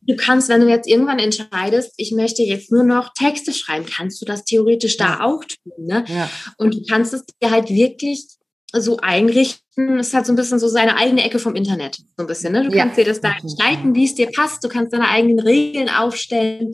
Du kannst, wenn du jetzt irgendwann entscheidest, ich möchte jetzt nur noch Texte schreiben, kannst du das theoretisch da auch tun, ne? Ja. Und du kannst es dir halt wirklich so einrichten. Es hat so ein bisschen so seine eigene Ecke vom Internet, so ein bisschen, ne? Du kannst dir das da gestalten, wie es dir passt. Du kannst deine eigenen Regeln aufstellen.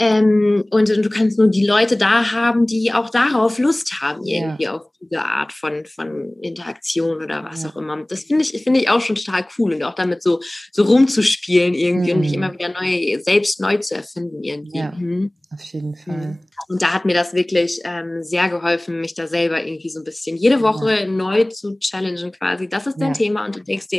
Ähm, und, und, du kannst nur die Leute da haben, die auch darauf Lust haben, irgendwie ja. auf diese Art von, von Interaktion oder was ja. auch immer. Das finde ich, finde ich auch schon total cool und auch damit so, so rumzuspielen irgendwie mhm. und mich immer wieder neu, selbst neu zu erfinden irgendwie. Ja, mhm. auf jeden Fall. Mhm. Und da hat mir das wirklich ähm, sehr geholfen, mich da selber irgendwie so ein bisschen jede Woche ja. neu zu challengen quasi. Das ist dein Thema und du denkst dir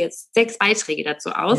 jetzt sechs Beiträge dazu aus,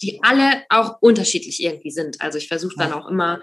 die alle auch unterschiedlich irgendwie sind. Also ich versuche dann auch immer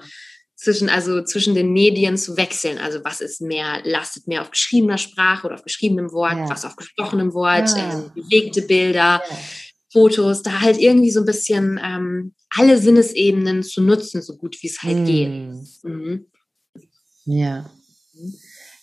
zwischen, also zwischen den Medien zu wechseln. Also was ist mehr, lastet mehr auf geschriebener Sprache oder auf geschriebenem Wort, ja. was auf gesprochenem Wort, ja. ähm, bewegte Bilder, ja. Fotos, da halt irgendwie so ein bisschen ähm, alle Sinnesebenen zu nutzen, so gut wie es halt mhm. geht. Mhm. Ja.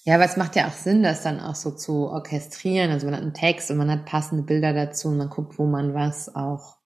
Ja, aber es macht ja auch Sinn, das dann auch so zu orchestrieren. Also man hat einen Text und man hat passende Bilder dazu und man guckt, wo man was auch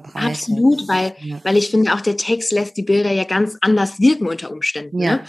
verbreitet. Absolut, weil, ja. weil ich finde, auch der Text lässt die Bilder ja ganz anders wirken unter Umständen. Ja. Ne?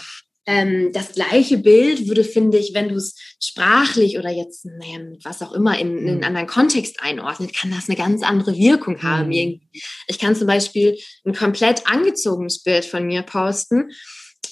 Ähm, das gleiche Bild würde, finde ich, wenn du es sprachlich oder jetzt, naja, mit was auch immer in, in einen mhm. anderen Kontext einordnet, kann das eine ganz andere Wirkung haben. Mhm. Ich kann zum Beispiel ein komplett angezogenes Bild von mir posten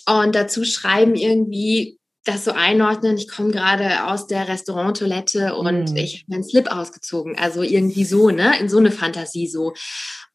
und dazu schreiben irgendwie, das so einordnen, ich komme gerade aus der Restauranttoilette und mm. ich habe meinen Slip ausgezogen. Also irgendwie so, ne? In so eine Fantasie so.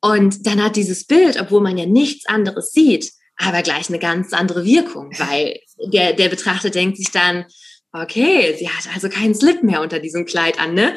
Und dann hat dieses Bild, obwohl man ja nichts anderes sieht, aber gleich eine ganz andere Wirkung, weil der, der Betrachter denkt sich dann, okay, sie hat also keinen Slip mehr unter diesem Kleid an, ne?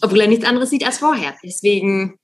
Obwohl er nichts anderes sieht als vorher. Deswegen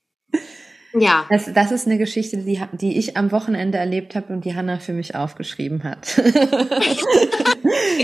ja. Das, das ist eine Geschichte, die, die ich am Wochenende erlebt habe und die Hanna für mich aufgeschrieben hat.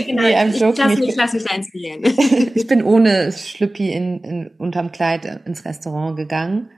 genau, nee, ich lasse mich, lass mich da inspirieren. ich bin ohne Schlüppi in, in, unterm Kleid ins Restaurant gegangen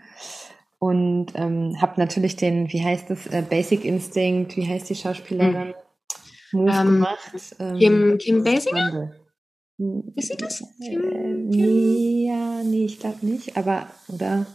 und ähm, habe natürlich den, wie heißt das, äh, Basic Instinct, wie heißt die Schauspielerin? Move ähm, gemacht. Ähm, Kim, Kim Basinger? Ist sie das? Kim, äh, nee, ja, nee, ich glaube nicht, aber, oder?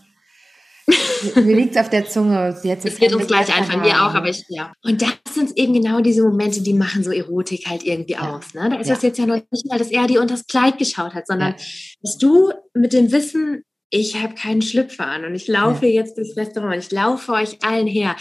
Mir liegt es auf der Zunge. Jetzt es wird uns gleich einfallen, mir auch, aber ich, ja. Und das sind eben genau diese Momente, die machen so Erotik halt irgendwie ja. aus. Ne? Da ist ja. das jetzt ja noch nicht mal, dass er dir unter das Kleid geschaut hat, sondern ja. dass du mit dem Wissen ich habe keinen Schlüpfer an und ich laufe ja. jetzt durchs Restaurant, ich laufe euch allen her.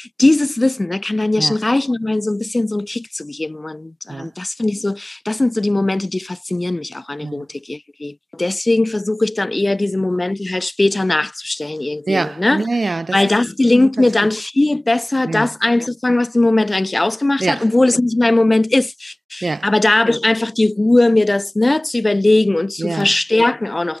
Dieses Wissen, da kann dann ja, ja. schon reichen, um mal so ein bisschen so einen Kick zu geben. Und ähm, das finde ich so, das sind so die Momente, die faszinieren mich auch an Erotik irgendwie. Deswegen versuche ich dann eher diese Momente halt später nachzustellen irgendwie. Ja. Ne? Ja, das Weil das gelingt mir dann viel besser, das einzufangen, was den Moment eigentlich ausgemacht hat, obwohl es nicht mein Moment ist. Ja. Aber da habe ich einfach die Ruhe, mir das ne, zu überlegen und zu ja. verstärken auch noch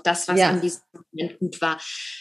das, was ja. an diesem Moment gut war.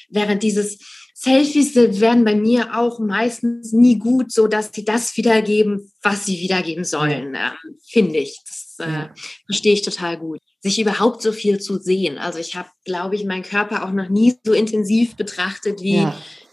Während dieses Selfies werden bei mir auch meistens nie gut, so dass sie das wiedergeben, was sie wiedergeben sollen, äh, finde ich. Das äh, verstehe ich total gut. Sich überhaupt so viel zu sehen. Also ich habe, glaube ich, meinen Körper auch noch nie so intensiv betrachtet wie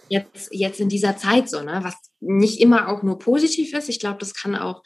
jetzt, jetzt in dieser Zeit so, ne? was nicht immer auch nur positiv ist. Ich glaube, das kann auch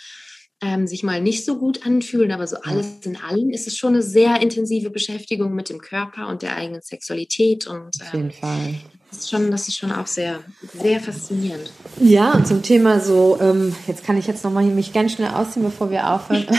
ähm, sich mal nicht so gut anfühlen, aber so alles in allem ist es schon eine sehr intensive Beschäftigung mit dem Körper und der eigenen Sexualität und ähm, auf jeden Fall. Das ist schon, das ist schon auch sehr, sehr faszinierend. Ja, und zum Thema so, ähm, jetzt kann ich jetzt nochmal mich ganz schnell ausziehen, bevor wir aufhören.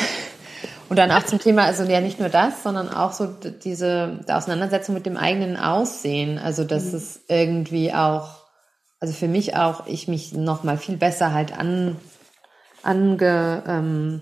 Und dann auch zum Thema, also ja nicht nur das, sondern auch so diese Auseinandersetzung mit dem eigenen Aussehen. Also dass mhm. es irgendwie auch, also für mich auch, ich mich nochmal viel besser halt an, angenommen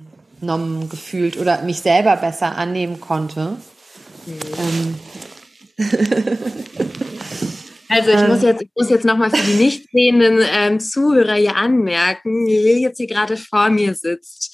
gefühlt oder mich selber besser annehmen konnte. Mhm. Ähm. Also ich muss jetzt, ich muss jetzt nochmal für die nicht sehenden ähm, Zuhörer hier anmerken, wie Will jetzt hier gerade vor mir sitzt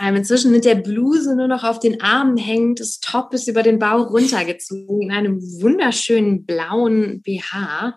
ähm, inzwischen mit der Bluse nur noch auf den Armen hängt, das Top ist über den Bauch runtergezogen in einem wunderschönen blauen BH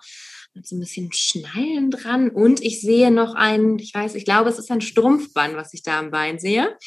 mit so ein bisschen Schnallen dran und ich sehe noch ein, ich weiß, ich glaube, es ist ein Strumpfband, was ich da am Bein sehe.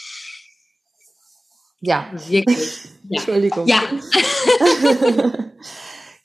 Ja, wirklich. Ja. Entschuldigung. Ja.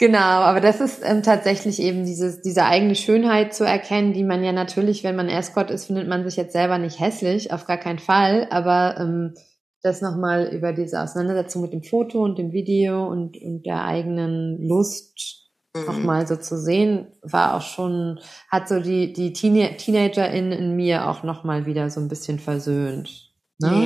Genau, aber das ist ähm, tatsächlich eben dieses, diese eigene Schönheit zu erkennen, die man ja natürlich, wenn man Escort ist, findet man sich jetzt selber nicht hässlich, auf gar keinen Fall, aber ähm, das nochmal über diese Auseinandersetzung mit dem Foto und dem Video und, und der eigenen Lust mhm. nochmal so zu sehen, war auch schon, hat so die, die Teenie Teenagerin in mir auch nochmal wieder so ein bisschen versöhnt. Ne?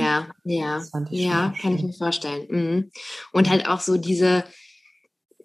Ja, ja, ja, kann ich mir vorstellen. Mhm. Und halt auch so diese,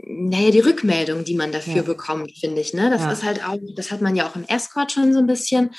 naja, die Rückmeldung, die man dafür ja. bekommt, finde ich. Ne? Das ja. ist halt auch, das hat man ja auch im Escort schon so ein bisschen,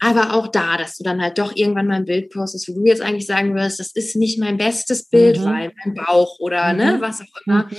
aber auch da, dass du dann halt doch irgendwann mal ein Bild postest, wo du jetzt eigentlich sagen wirst, das ist nicht mein bestes Bild, mhm. weil mein Bauch oder ne, mhm. ne, was auch immer. Mhm.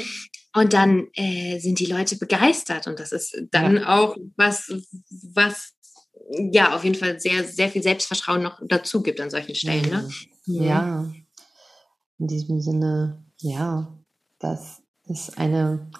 Und dann äh, sind die Leute begeistert und das ist dann ja. auch was, was ja auf jeden Fall sehr, sehr viel Selbstvertrauen noch dazu gibt an solchen Stellen. Ne? Mhm. Ja, in diesem Sinne, ja, das ist eine,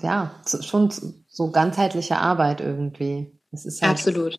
ja, schon so ganzheitliche Arbeit irgendwie. Es ist halt Absolut.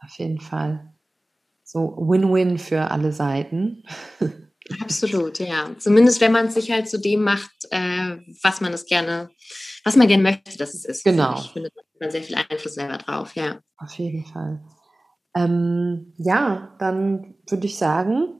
Auf jeden Fall. So Win-Win für alle Seiten. Absolut, ja. Zumindest wenn man sich halt zu dem macht, äh, was man es gerne, was man gerne möchte, dass es ist. Genau. Ich finde, da hat man sehr viel Einfluss selber drauf, ja. Auf jeden Fall. Ähm, ja, dann würde ich sagen,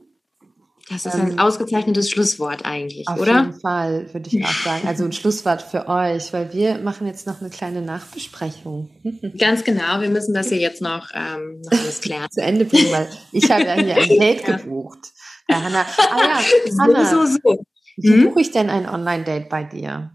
das ist ein ähm, ausgezeichnetes Schlusswort eigentlich, auf oder? Auf jeden Fall, würde ich auch sagen. Also ein Schlusswort für euch, weil wir machen jetzt noch eine kleine Nachbesprechung. Ganz genau, wir müssen das hier jetzt noch, ähm, noch alles klären. Zu Ende bringen, weil ich habe ja hier ein Date gebucht. Bei Hanna. Ah ja, Hanna, so, so, so. wie hm? buche ich denn ein Online-Date bei dir?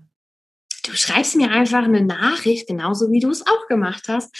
du schreibst mir einfach eine Nachricht, genauso wie du es auch gemacht hast,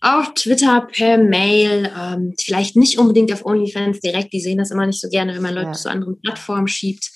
auf Twitter, per Mail, ähm, vielleicht nicht unbedingt auf OnlyFans direkt, die sehen das immer nicht so gerne, wenn man Leute ja. zu anderen Plattformen schiebt.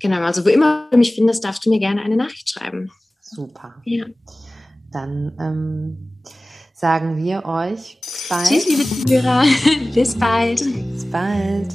Genau, also wo immer du mich findest, darfst du mir gerne eine Nachricht schreiben. Super. Ja. Dann ähm, sagen wir euch bald. Tschüss, liebe Zuhörer. Bis bald. Bis bald.